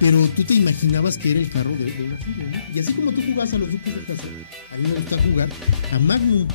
pero tú te imaginabas que era el carro de, de una serie, ¿no? Y así como tú jugabas a los Duques de Hazard, a mí me gusta jugar a Magnum.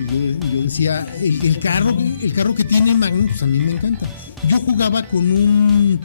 Y yo, decía, el, el carro el carro que tiene Magnum, pues a mí me encanta. Yo jugaba con un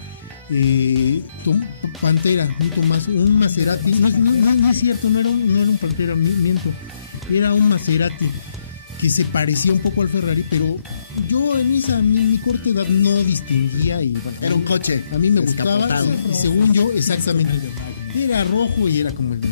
eh, Tom- Pantera, un, Tomás, un Maserati. No, es- no- no- no es cierto, no era un, no era un Pantera, mi- miento. Era un Maserati que se parecía un poco al Ferrari, pero yo en esa mi, mi corta edad no distinguía y bueno, Era un coche a mí me gustaba y según yo exactamente era rojo y era como el de.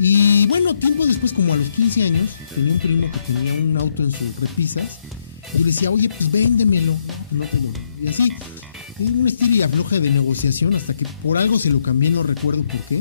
Y bueno tiempo después como a los 15 años tenía un primo que tenía un auto en sus repisas. Yo le decía oye pues véndemelo no lo y así una estira afloja de negociación hasta que por algo se lo cambié no recuerdo por qué.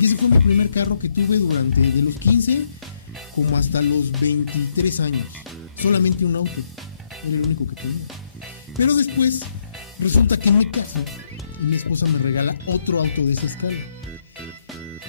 Y ese fue mi primer carro que tuve durante de los 15 como hasta los 23 años. Solamente un auto. Era el único que tenía. Pero después resulta que me caso y mi esposa me regala otro auto de esa escala.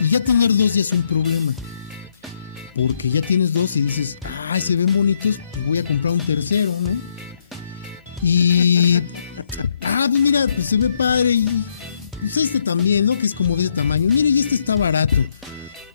Y ya tener dos ya es un problema. Porque ya tienes dos y dices, ay, se ven bonitos, pues voy a comprar un tercero, ¿no? Y, ah, pues mira, pues se ve padre y, pues este también, ¿no? Que es como de ese tamaño. Mire, y este está barato.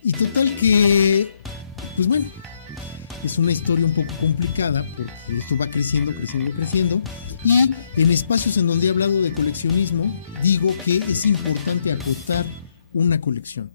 Y total que, pues bueno, es una historia un poco complicada porque esto va creciendo, creciendo, creciendo. Y en espacios en donde he hablado de coleccionismo, digo que es importante acotar una colección.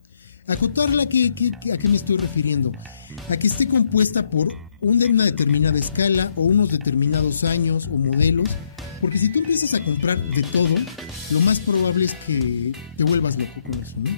Acotarla, ¿qué- qué- ¿a qué me estoy refiriendo? A que esté compuesta por un- una determinada escala o unos determinados años o modelos. Porque si tú empiezas a comprar de todo, lo más probable es que te vuelvas loco con eso, ¿no?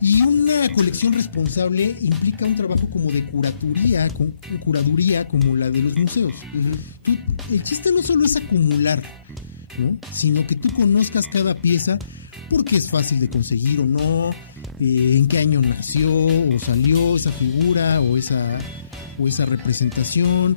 Y una colección responsable implica un trabajo como de curatoría, con, curaduría como la de los museos. El chiste no solo es acumular, ¿no? sino que tú conozcas cada pieza porque es fácil de conseguir o no, eh, en qué año nació o salió esa figura o esa, o esa representación.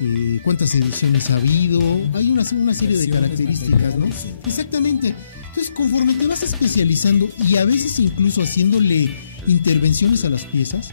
Eh, cuántas ediciones ha habido, hay una, una serie de características, ¿no? Exactamente. Entonces, conforme te vas especializando y a veces incluso haciéndole intervenciones a las piezas,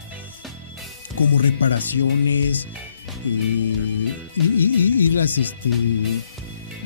como reparaciones, eh, y, y- y- irlas este,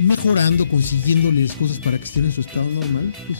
mejorando, consiguiéndoles cosas para que estén en su estado normal, pues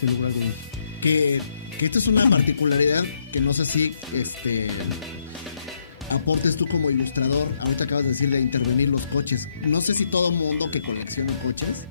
se logra algo. que, que esta es una particularidad que no sé si este aportes tú como ilustrador. Ahorita acabas de decir de intervenir los coches. No sé si todo mundo que colecciona coches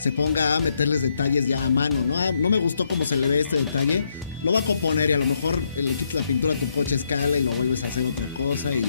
se ponga a meterles detalles ya a mano, ¿no? Ah, no me gustó cómo se le ve este detalle, lo va a componer y a lo mejor le quitas la pintura a tu coche escala y lo vuelves a hacer otra cosa y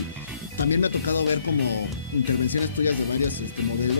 también me ha tocado ver como intervenciones tuyas de varios este, modelos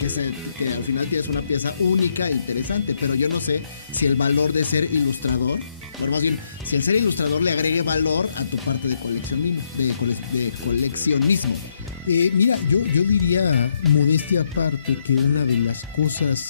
que, se- que al final tienes una pieza única e interesante, pero yo no sé si el valor de ser ilustrador, o más bien, si el ser ilustrador le agregue valor a tu parte de coleccionismo. De, cole- de coleccionismo. Eh, mira, yo, yo diría, modestia aparte, que una de las cosas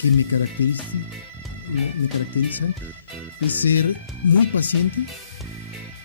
que me caracterizan, me caracterizan es ser muy paciente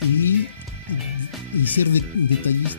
y, y ser de- detallista.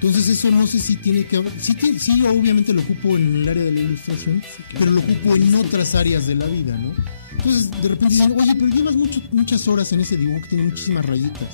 Entonces eso no sé si tiene que haber, sí, sí obviamente lo ocupo en el área de la ilustración, pero lo ocupo en otras áreas de la vida, ¿no? Entonces de repente dicen, oye, pero llevas mucho- muchas horas en ese dibujo que tiene muchísimas rayitas.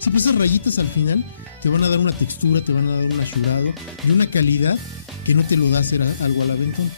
Sí, pues esas rayitas al final te van a dar una textura, te van a dar un ayudado y una calidad que no te lo da hacer algo a la ventana.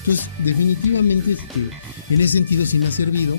Entonces, definitivamente, este, en ese sentido sí me ha servido.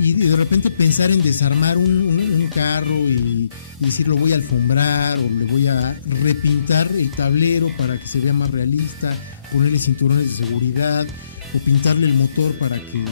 Y de repente pensar en desarmar un, carro y, y decir lo voy a alfombrar o le voy a repintar el tablero para que se vea más realista, ponerle cinturones de seguridad o pintarle el motor para que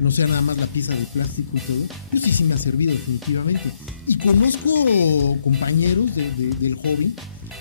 no sea nada más la pieza de plástico y todo, pues sí, sí me ha servido definitivamente. Y conozco compañeros de- de- del hobby,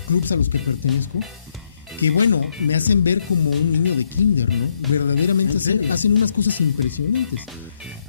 clubs a los que pertenezco, que bueno, me hacen ver como un niño de kinder, ¿no? Verdaderamente ¿En hacen, unas cosas impresionantes.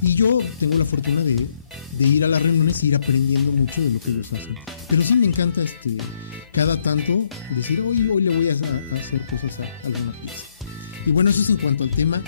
Y yo tengo la fortuna de, de ir a las reuniones y ir aprendiendo mucho de lo que ellos hacen. Pero sí me encanta este cada tanto decir, hoy, hoy le voy a, a hacer cosas a, alguna pieza. Y bueno, eso es en cuanto al tema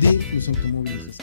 de los automóviles.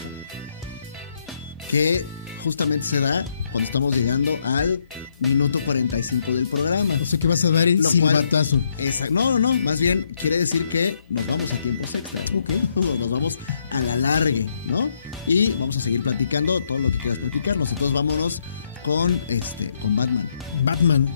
Que justamente se da cuando estamos llegando al minuto 45 del programa. O sea que vas a dar el silbatazo. Exacto. No, no, no. Más bien quiere decir que nos vamos a tiempo extra. Ok. Nos vamos a la largue, ¿no? Y vamos a seguir platicando todo lo que quieras platicarnos. Entonces vámonos con este, con Batman. Batman.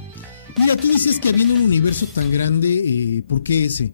Mira, tú dices que habiendo un universo tan grande, eh, ¿por qué ese?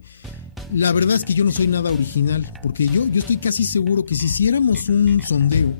La verdad es que yo no soy nada original, porque yo, yo estoy casi seguro que si hiciéramos un sondeo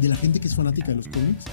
de la gente que es fanática de los cómics,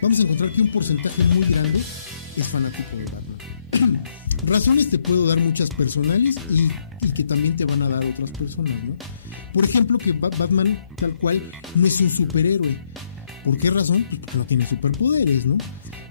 vamos a encontrar que un porcentaje muy grande es fanático de Batman. Razones te puedo dar muchas personales y, que también te van a dar otras personas, ¿no? Por ejemplo, que Ba- Batman tal cual no es un superhéroe. ¿Por qué razón? Pues porque no tiene superpoderes, ¿no?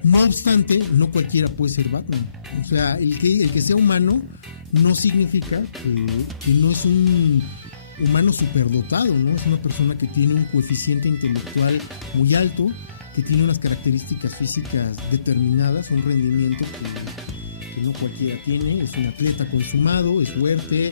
No obstante, no cualquiera puede ser Batman. O sea, el que, el que sea humano no significa que no es un humano superdotado, ¿no? Es una persona que tiene un coeficiente intelectual muy alto, que tiene unas características físicas determinadas, un rendimiento que, que no cualquiera tiene, es un atleta consumado, es fuerte,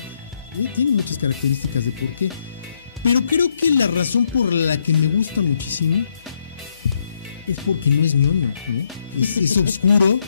tiene muchas características de por qué. Pero creo que la razón por la que me gusta muchísimo es porque no es ñoño, ¿no? Es, es oscuro,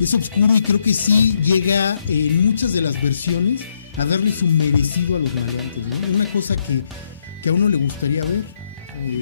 es oscuro y creo que sí llega en muchas de las versiones a darle su merecido a los maleantes, ¿no? Una cosa que, que a uno le gustaría ver. Eh,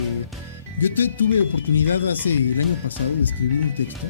yo te- tuve oportunidad hace el año pasado de escribir un texto,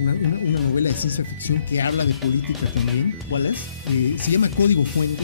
una, una- una novela de ciencia ficción que habla de política también. ¿Cuál es? Eh, se llama Código Fuente.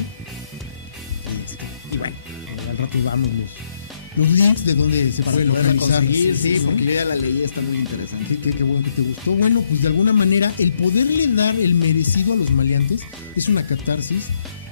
Y bueno, eh, al rato damos los, los links de donde se puede localizar. conseguir, sí, ¿no? porque la leí, está muy interesante. Sí, qué, qué bueno que te gustó. Bueno, pues de alguna manera el poderle dar el merecido a los maleantes es una catarsis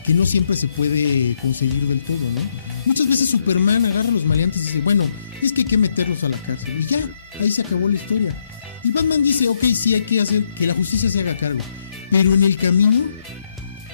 que no siempre se puede conseguir del todo, ¿no? Muchas veces Superman agarra a los maleantes y dice, bueno, es que hay que meterlos a la cárcel. Y ya, ahí se acabó la historia. Y Batman dice, ok, sí, hay que hacer que la justicia se haga cargo. Pero en el camino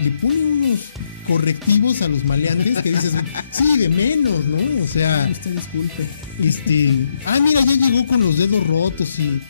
le pone unos correctivos a los maleantes que dices, sí, de menos, ¿no? O sea, Usted disculpe. este, ah, mira, ya llegó con los dedos rotos y, y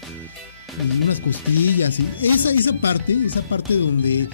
unas costillas y esa esa parte, esa parte donde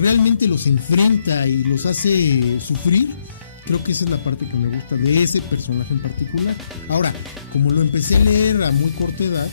realmente los enfrenta y los hace sufrir, creo que esa es la parte que me gusta de ese personaje en particular. Ahora, como lo empecé a leer a muy corta edad,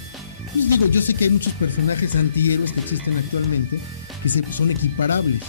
pues digo, yo sé que hay muchos personajes antihéroes que existen actualmente que se, son equiparables,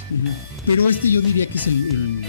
pero este yo diría que es el- el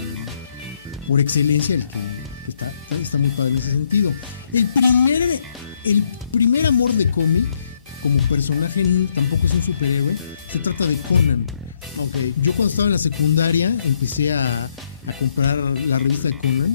por excelencia el que, que está, está muy padre en ese sentido. El primer, el primer amor de cómic, como personaje tampoco es un superhéroe, se trata de Conan. Yo cuando estaba en la secundaria empecé a, a comprar la revista de Conan,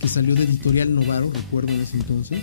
que salió de Editorial Novaro, recuerdo en ese entonces.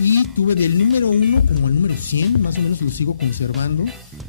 Y tuve del número 1 como al número 100, más o menos los sigo conservando,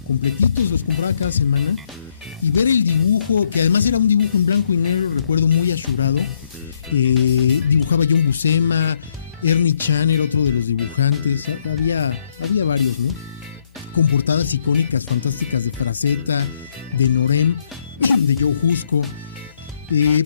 completitos, los compraba cada semana. Y ver el dibujo, que además era un dibujo en blanco y negro, recuerdo muy achurado. Eh, dibujaba John Buscema, Ernie Chan era otro de los dibujantes, había, había varios, ¿no? Con portadas icónicas, fantásticas de Fraceta, de Norem, de Joe Jusco. Eh,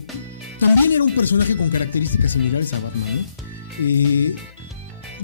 también era un personaje con características similares a Batman, ¿no? Eh,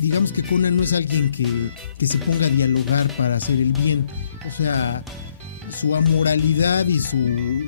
digamos que Conan no es alguien que, que se ponga a dialogar para hacer el bien. O sea, su amoralidad y su,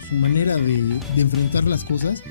su manera de enfrentar las cosas,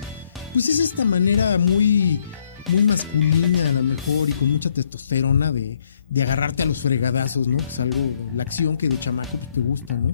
pues es esta manera muy, muy masculina a lo mejor y con mucha testosterona de, de agarrarte a los fregadazos, ¿no? Es algo, la acción que de chamaco pues, te gusta, ¿no?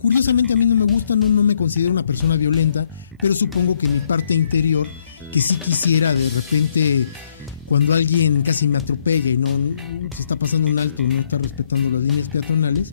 Curiosamente a mí no me gusta, no, no me considero una persona violenta, pero supongo que mi parte interior, que sí quisiera de repente, cuando alguien casi me atropella y no, se está pasando un alto, no está respetando las líneas peatonales,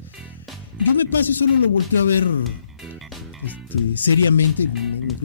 yo me paso y solo lo volteo a ver este, seriamente, me- la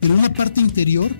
pero una parte interior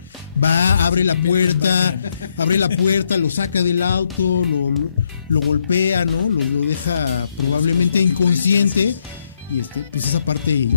va, abre la puerta, abre la puerta, lo saca del auto, lo, lo- lo golpea, ¿no? Lo, lo deja probablemente inconsciente y este, pues esa parte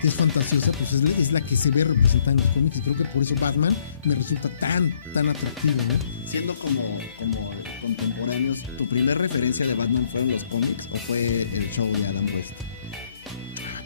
que es fantasiosa, pues es, es la que se ve representada en los cómics y creo que por eso Batman me resulta tan, tan atractivo, ¿no? Siendo como, como contemporáneos, ¿tu primer referencia de Batman fueron los cómics o fue el show de Adam West?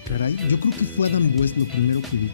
Caray, yo creo que fue Adam West lo primero que vi.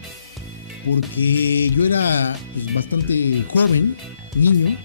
Porque yo era pues, bastante joven, niño,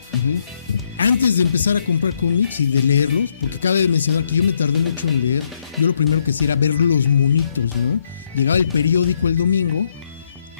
antes de empezar a comprar cómics y de leerlos, porque cabe de mencionar que yo me tardé mucho en leer, yo lo primero que hacía era ver los monitos, ¿no? Llegaba el periódico el domingo,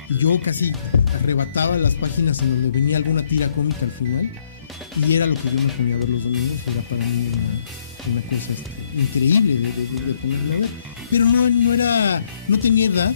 y yo casi arrebataba las páginas en donde venía alguna tira cómica al final, y era lo que yo me ponía a ver los domingos, era para mí una, una cosa increíble de, de- de- de ponerme a ver. Pero no, no era, no tenía edad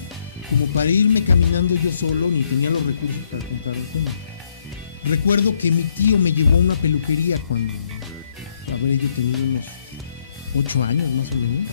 como para irme caminando yo solo, ni tenía los recursos para comprar el cómic. Recuerdo que mi tío me llevó a una peluquería cuando habré yo tenido unos ocho años más o menos.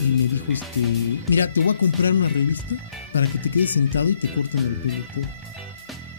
Y me dijo, este, mira, te voy a comprar una revista para que te quedes sentado y te corten el pelo todo.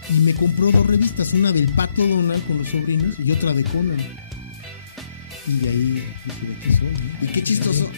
Y me compró dos revistas, una del Pato Donald con los sobrinos y otra de Conan. Y de ahí dije, ¿de qué soy, no? Y qué chistoso,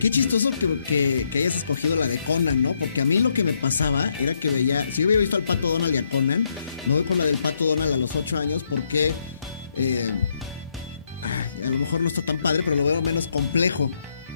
qué chistoso que, hayas escogido la de Conan, ¿no? Porque a mí lo que me pasaba era que veía, si yo hubiera visto al Pato Donald y a Conan, me voy con la del Pato Donald a los 8 años porque eh, a lo mejor no está tan padre, pero lo veo menos complejo.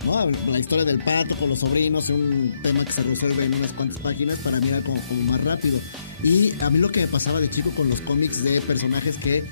¿No? La historia del pato con los sobrinos, un tema que se resuelve en unas cuantas páginas, para era como, como más rápido. Y a mí lo que me pasaba de chico con los cómics de personajes que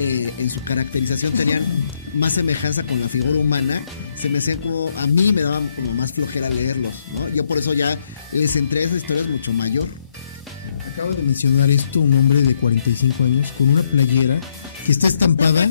eh, en su caracterización tenían más semejanza con la figura humana, se me hacían como, a mí me daban como más flojera leerlos. Yo por eso ya les entré a esas historias mucho mayor. Acaba de mencionar esto un hombre de 45 años con una playera que está estampada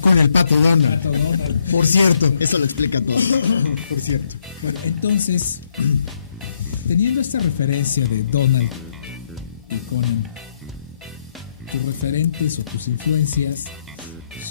con el Pato Donald. Pato Donald. Por cierto, Eso lo explica todo. por cierto. Bueno, entonces, teniendo esta referencia de Donald y Conan, tus referentes o tus influencias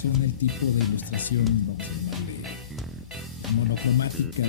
son el tipo de ilustración, vamos a llamarle, monocromática,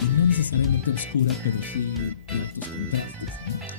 y no necesariamente oscura, pero sí de tus contrastes. ¿no?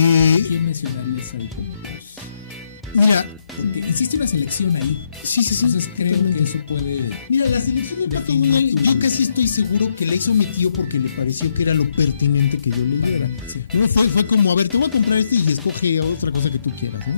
Eh, ¿Quién mencionarías ahí como los- mira, Porque hiciste una selección ahí. sí, sí, sí. Entonces creo que eso puede. Mira, la selección de Pato Donald, yo casi estoy seguro que la hizo mi tío porque le pareció que era lo pertinente que yo leyera. Sí. No fue, fue como, a ver, te voy a comprar este y escoge otra cosa que tú quieras, ¿no?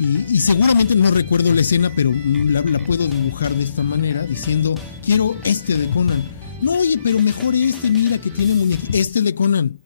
Y, y seguramente no recuerdo la escena, pero la, la puedo dibujar de esta manera, diciendo, quiero este de Conan. No, oye, pero mejor este, mira que tiene muñequito, este de Conan.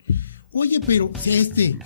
Oye, pero sí, este,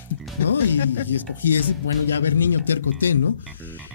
¿no? Y, y escogí ese, bueno, ya a ver, niño tercoté, ¿no?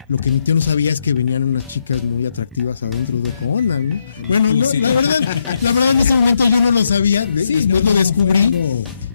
Lo que mi tío no sabía es que venían unas chicas muy atractivas adentro de Conan, ¿no? Bueno, no, Sí. la verdad, la verdad en ese momento yo no lo sabía, Sí, después no, lo descubrí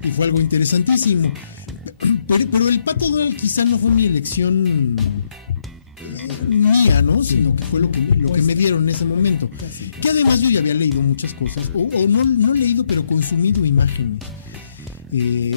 y fue algo interesantísimo. Pero, pero el Pato Donald quizá no fue mi elección eh, mía, ¿no? Sino que fue lo que, lo que Pues- me dieron en ese momento. Que además yo ya había leído muchas cosas, o, o no, no leído, pero consumido imágenes. Eh,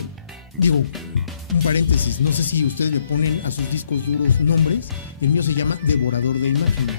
digo, un paréntesis, no sé si ustedes le ponen a sus discos duros nombres, el mío se llama Devorador de Imágenes.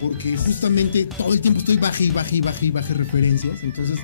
Porque justamente todo el tiempo estoy baje y baje y baje y baje referencias, entonces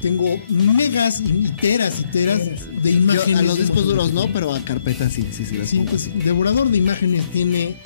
tengo megas y teras y teras de Yo imágenes. a los discos duros no, pero a carpetas sí, sí, sí. las Sí, pues Devorador de Imágenes tiene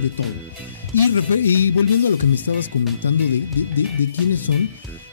de todo. Y, volviendo a lo que me estabas comentando de, de- quiénes son,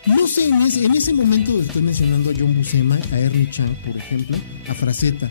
no sé, en ese, en ese momento estoy mencionando a John Buscema, a Ernie Chang, por ejemplo, a Fraceta.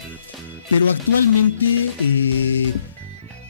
Pero actualmente, eh,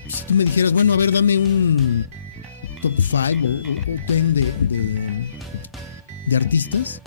si tú me dijeras, bueno, a ver, dame un top 5 o, 10 de, de, de artistas,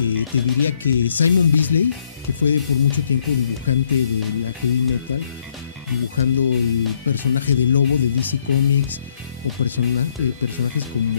eh, te diría que Simon Beasley, que fue por mucho tiempo dibujante de la heavy metal, dibujando el personaje de Lobo de DC Comics o persona- eh, personajes como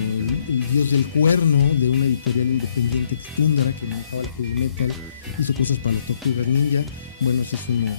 el, Dios del Cuerno de una editorial independiente Tundra que manejaba el heavy metal, hizo cosas para los Tortugas Ninja, bueno, ese es uno,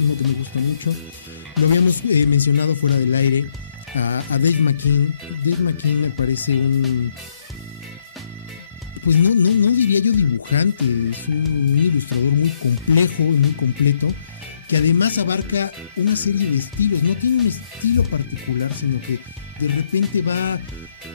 uno que me gusta mucho. Lo habíamos eh, mencionado fuera del aire a, a Dave McKean. Dave McKean me parece un pues no, no, no diría yo dibujante, es un, ilustrador muy complejo y muy completo, que además abarca una serie de estilos, no tiene un estilo particular, sino que de repente va,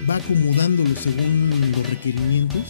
va acomodándolo según los requerimientos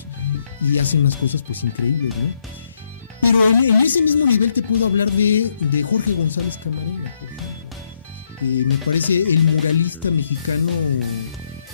y hace unas cosas pues increíbles, ¿no? Pero en, ese mismo nivel te puedo hablar de, de Jorge González Camarena. Eh, me parece el muralista mexicano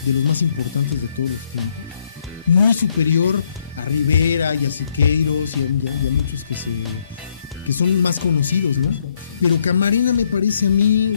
de los más importantes de todos los tiempos. Muy superior a Rivera y a Siqueiros y a, muchos que, se, son más conocidos, ¿no? Pero Camarena me parece a mí,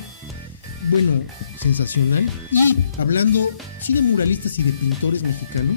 bueno, sensacional. Y hablando, sí, de muralistas y de pintores mexicanos,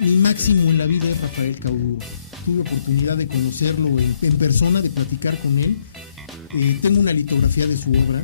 mi máximo en la vida es Rafael Cauduro. Tuve oportunidad de conocerlo en, en persona, de platicar con él. Eh, tengo una litografía de su obra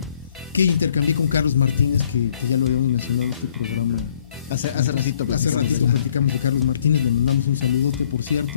que intercambié con Carlos Martínez, que, que ya lo habíamos mencionado en este programa. Hace, hace ratito Hace platicamos ratito de la- platicamos con Carlos Martínez, le mandamos un saludote, por cierto.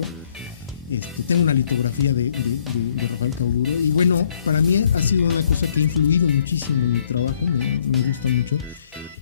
Este, tengo una litografía de, de- de- de Rafael Cauduro y bueno, para mí ha sido una cosa que ha influido muchísimo en mi trabajo, me, me gusta mucho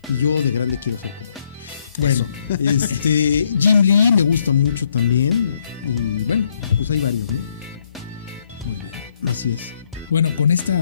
y yo de grande quiero ser. Bueno, este, Jim Lee me gusta mucho también y bueno, pues hay varios, ¿no? Muy bien. Así es, Bueno, con esta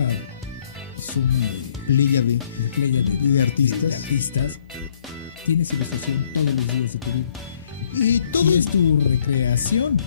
de, playa de, de playa de, de artistas. artistas, tienes ilustración todos los días de tu vida. Y todo Y es tu recreación.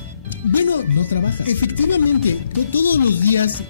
bueno, No trabajas. Efectivamente, to- todos los días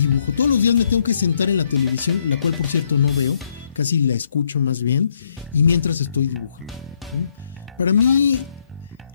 dibujo, todos los días me tengo que sentar en la televisión, la cual por cierto no veo, casi la escucho más bien, y mientras estoy dibujando. ¿sí? Para mí,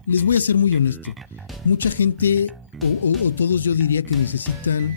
les voy a ser muy honesto, mucha gente, o, o- o todos yo diría que necesitan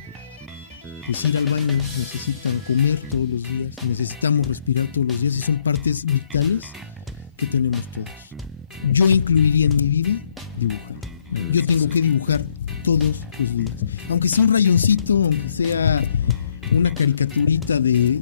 pues, ir al baño, necesitan comer todos los días, necesitamos respirar todos los días y son partes vitales que tenemos todos. Yo incluiría en mi vida dibujar. Yo tengo que dibujar todos los días. Aunque sea un rayoncito, aunque sea una caricaturita de,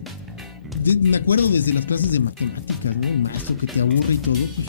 me acuerdo desde las clases de matemáticas, ¿no? El maestro que te aburre y todo, pues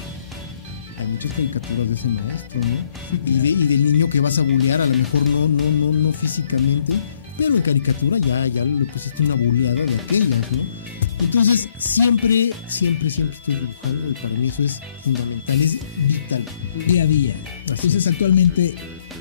hay muchas caricaturas de ese maestro, ¿no? Y del niño que vas a bullear, a lo mejor no, no, no, no físicamente, pero en caricatura ya, ya le pusiste una bulleada de aquellas, ¿no? Entonces, siempre, siempre, siempre estoy dibujando y para mí eso es fundamental, es vital. día a día. Entonces, actualmente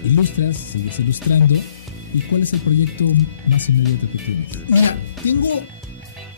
ilustras, sigues ilustrando. ¿Y cuál es el proyecto más inmediato que tienes? Mira, tengo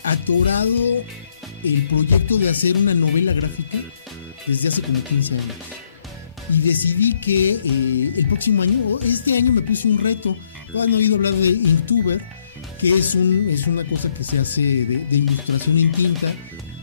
atorado el proyecto de hacer una novela gráfica desde hace como 15 años. Y decidí que eh, el próximo año, este año me puse un reto. Han oído hablar de Intuber, que es, un, una cosa que se hace de, ilustración en tinta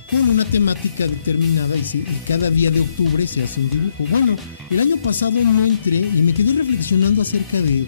con una temática determinada y, cada día de octubre se hace un dibujo. Bueno, el año pasado no entré y me quedé reflexionando acerca de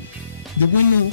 bueno,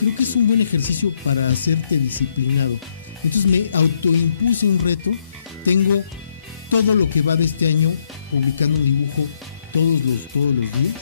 creo que es un buen ejercicio para hacerte disciplinado. Entonces me autoimpuse un reto. Tengo todo lo que va de este año publicando un dibujo todos los, todos los días.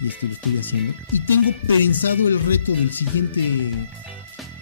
Y este lo estoy haciendo. Y tengo pensado el reto del siguiente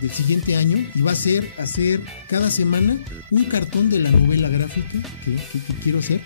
del siguiente año y va a ser hacer cada semana un cartón de la novela gráfica que, quiero hacer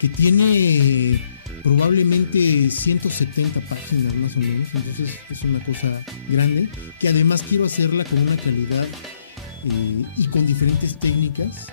que tiene probablemente 170 páginas más o menos entonces es una cosa grande que además quiero hacerla con una calidad eh, y con diferentes técnicas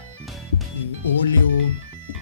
eh, óleo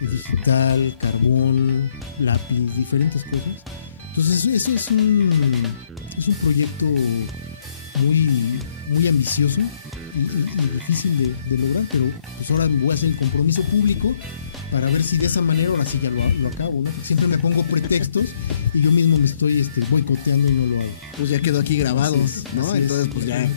digital carbón lápiz diferentes cosas entonces eso es un es un proyecto muy, muy ambicioso y, y- y difícil de, de lograr, pero pues ahora voy a hacer el compromiso público para ver si de esa manera ahora sí ya lo, lo acabo, ¿no? Siempre me pongo pretextos y yo mismo me estoy este, boicoteando y no lo hago. Pues ya quedó aquí grabado, Así es, ¿no? Entonces, pues ya.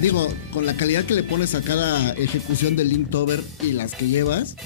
Digo, con la calidad que le pones a cada ejecución del Linktober y las que llevas,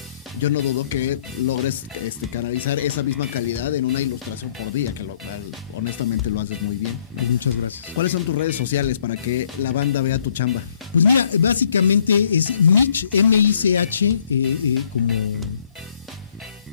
yo no dudo que logres este, canalizar esa misma calidad en una ilustración por día, que lo, honestamente lo haces muy bien. Pues muchas gracias. ¿Cuáles son tus redes sociales para que la banda vea tu chamba? Pues mira, básicamente es Mich, M-I-C-H, eh, eh, como,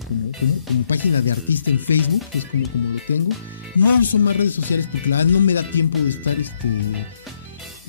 como, como- como página de artista en Facebook, que es como, como lo tengo. No uso más redes sociales porque la verdad no me da tiempo de estar este,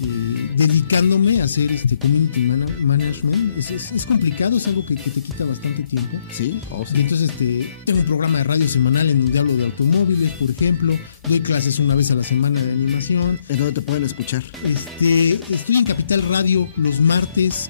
eh, dedicándome a hacer este community mana- management. Es, es- es complicado, es algo que, que te quita bastante tiempo. ¿Sí? ¿O Y entonces este, tengo un programa de radio semanal en donde hablo de automóviles, por ejemplo. Doy clases una vez a la semana de animación. ¿En dónde te pueden escuchar? Este, estoy en Capital Radio los martes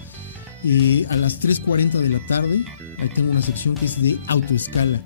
eh, a las 3.40 de la tarde. Ahí tengo una sección que es de autoescala.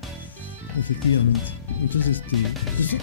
Efectivamente. Entonces, este, pues,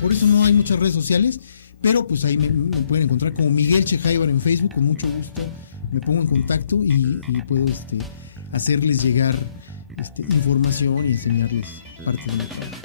por eso no hay muchas redes sociales, pero pues ahí me, me pueden encontrar como Miguel Chejaibar en Facebook, con mucho gusto me pongo en contacto y, y puedo este, hacerles llegar este, información y enseñarles parte de mi trabajo.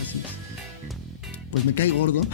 Así es. Pues me cae gordo.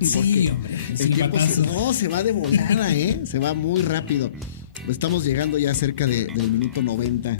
Sí, hombre. El tiempo se, no, se va de volada, ¿eh? Se va muy rápido. Estamos llegando ya cerca de- del minuto 90.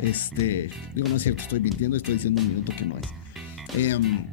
Este, digo, no es cierto, estoy mintiendo, estoy diciendo un minuto que no es. Em,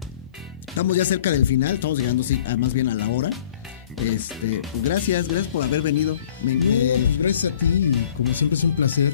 estamos ya cerca del final, estamos llegando sí, a- más bien a la hora. Este, pues gracias, gracias por haber venido. Me- me- gracias a ti, como siempre es un placer.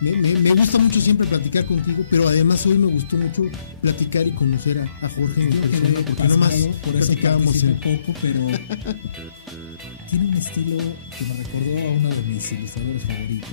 Me, me- me gusta mucho siempre platicar contigo, pero además hoy me gustó mucho platicar y conocer a, a Jorge en persona, porque pasmado, nomás por eso platicábamos en- poco, pero tiene un estilo que me recordó a uno de mis ilustradores favoritos.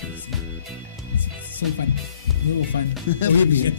Sí, sí, Soy fan, nuevo fan. Muy bien.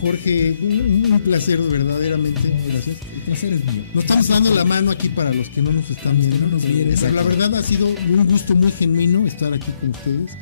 Jorge, un, un placer verdaderamente. Gracias. El placer es mío. Nos estamos dando la mano aquí para los que no nos están viendo. no nos vieron. Pero la verdad ha sido un gusto muy genuino estar aquí con ustedes.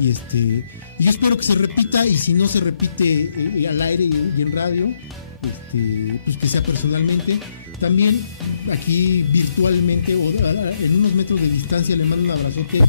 Y este yo espero que se repita y si no se repite eh, al aire y, y en radio, este, pues que sea personalmente. También aquí virtualmente o en unos metros de distancia le mando un abrazote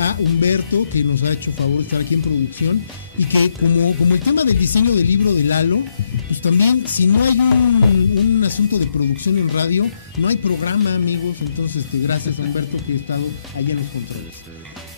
a Humberto que nos ha hecho favor de estar aquí en producción y que como, como el tema del diseño del libro de Lalo, pues también si no hay un, un asunto de producción en radio, no hay programa amigos, entonces este, gracias a Humberto que ha estado allá en los controles.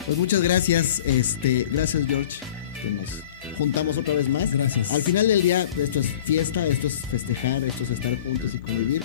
Pues muchas gracias, este, gracias George, que nos juntamos otra vez más. Gracias. Al final del día, esto es fiesta, esto es festejar, esto es estar juntos y convivir.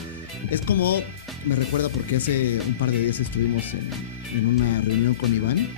Es como, me recuerda porque hace un par de días estuvimos en, en una reunión con Iván,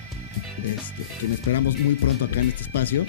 este, quien esperamos muy pronto acá en este espacio.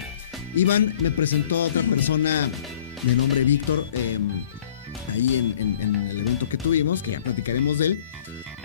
Iván me presentó a otra persona de nombre Víctor. em, ahí en, en- en el evento que tuvimos, que ya platicaremos de él.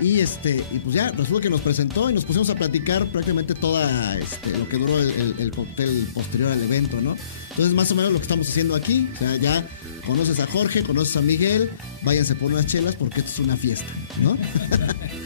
Y este, y pues ya, resulta que nos presentó y nos pusimos a platicar prácticamente toda este, lo que duró el, el- el cóctel posterior al evento, ¿no? Entonces, más o menos lo que estamos haciendo aquí, o sea, ya conoces a Jorge, conoces a Miguel, váyanse por unas chelas porque esto es una fiesta, ¿no?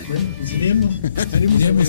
Bueno, pues iremos,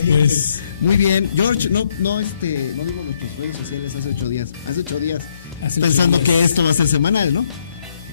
pues, Muy bien, George, no, no, este, no digo nuestras redes sociales hace ocho días, hace ocho días, Hace pensando ocho días. que esto va a ser semanal, ¿no?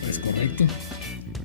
Es correcto.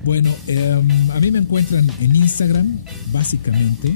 Bueno, em, a mí me encuentran en Instagram, básicamente,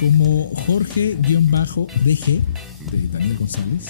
como Jorge-DG, de Daniel González,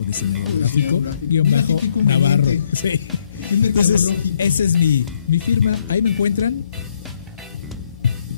o diseñador gráfico, gráfico. guion bajo. Navarro. Sí. Es Entonces, esa es mi, mi firma. Ahí me encuentran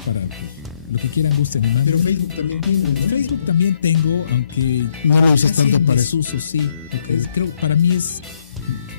para lo que quieran, gusten y manden. Pero Facebook también tiene, ¿no? Facebook también tengo, aunque No lo usas tanto para eso. desuso, sí. Es- creo que para mí es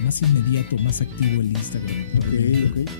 más inmediato, más activo el Instagram. Ok, ok.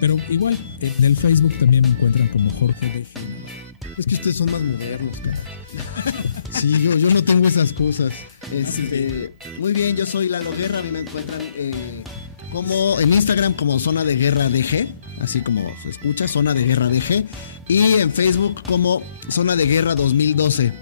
Pero igual, en el Facebook también me encuentran como Jorge de Es que ustedes son más modernos, cara. Sí, yo, yo no tengo esas cosas. Este, muy bien, yo soy Lalo Guerra, a mí me encuentran eh, como en Instagram como Zona de Guerra DG, así como se escucha, Zona de Guerra DG, y en Facebook como Zona de Guerra 2012.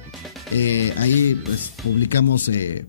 Eh, ahí pues publicamos eh,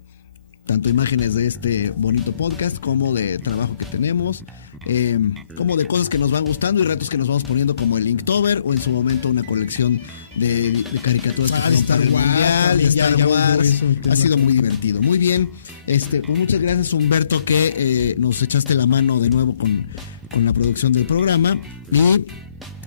tanto imágenes de este bonito podcast como de trabajo que tenemos, eh, como de cosas que nos van gustando y retos que nos vamos poniendo como el Inktober o en su momento una colección de, de caricaturas que Ah, de fueron para Star el Wars, Mundial, de Star ya Wars. Ha sido que- muy divertido. Muy bien. Este, pues muchas gracias Humberto que eh, nos echaste la mano de nuevo con, con la producción del programa y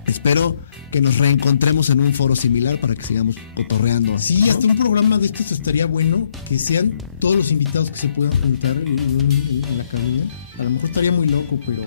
espero que nos reencontremos en un foro similar para que sigamos cotorreando. Sí, ¿no? hasta un programa de estos estaría bueno que sean todos los invitados que se puedan juntar en, en- en la cabina. A lo mejor estaría muy loco, pero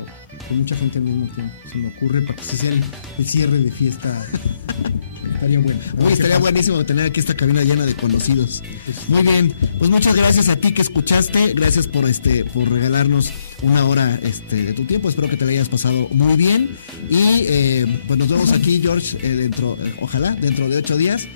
con mucha gente al mismo tiempo. Se me ocurre para que se sea el, el cierre de fiesta. estaría bueno. Uy, estaría buenísimo tener aquí esta cabina llena de conocidos. Muy bien, pues muchas gracias a ti que escuchaste, gracias por este, por regalarnos una hora este, de tu tiempo. Espero que te la hayas pasado muy bien y eh, pues nos vemos aquí, George, eh, dentro, eh, ojalá dentro de ocho días,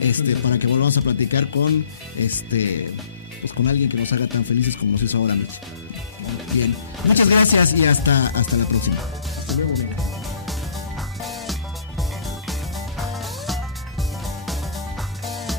este, para que volvamos a platicar con este, pues con alguien que nos haga tan felices como nos hizo ahora mismo. Bien, muchas gracias y hasta, hasta la próxima. Hasta luego.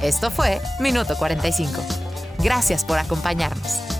Esto fue Minuto 45. Gracias por acompañarnos.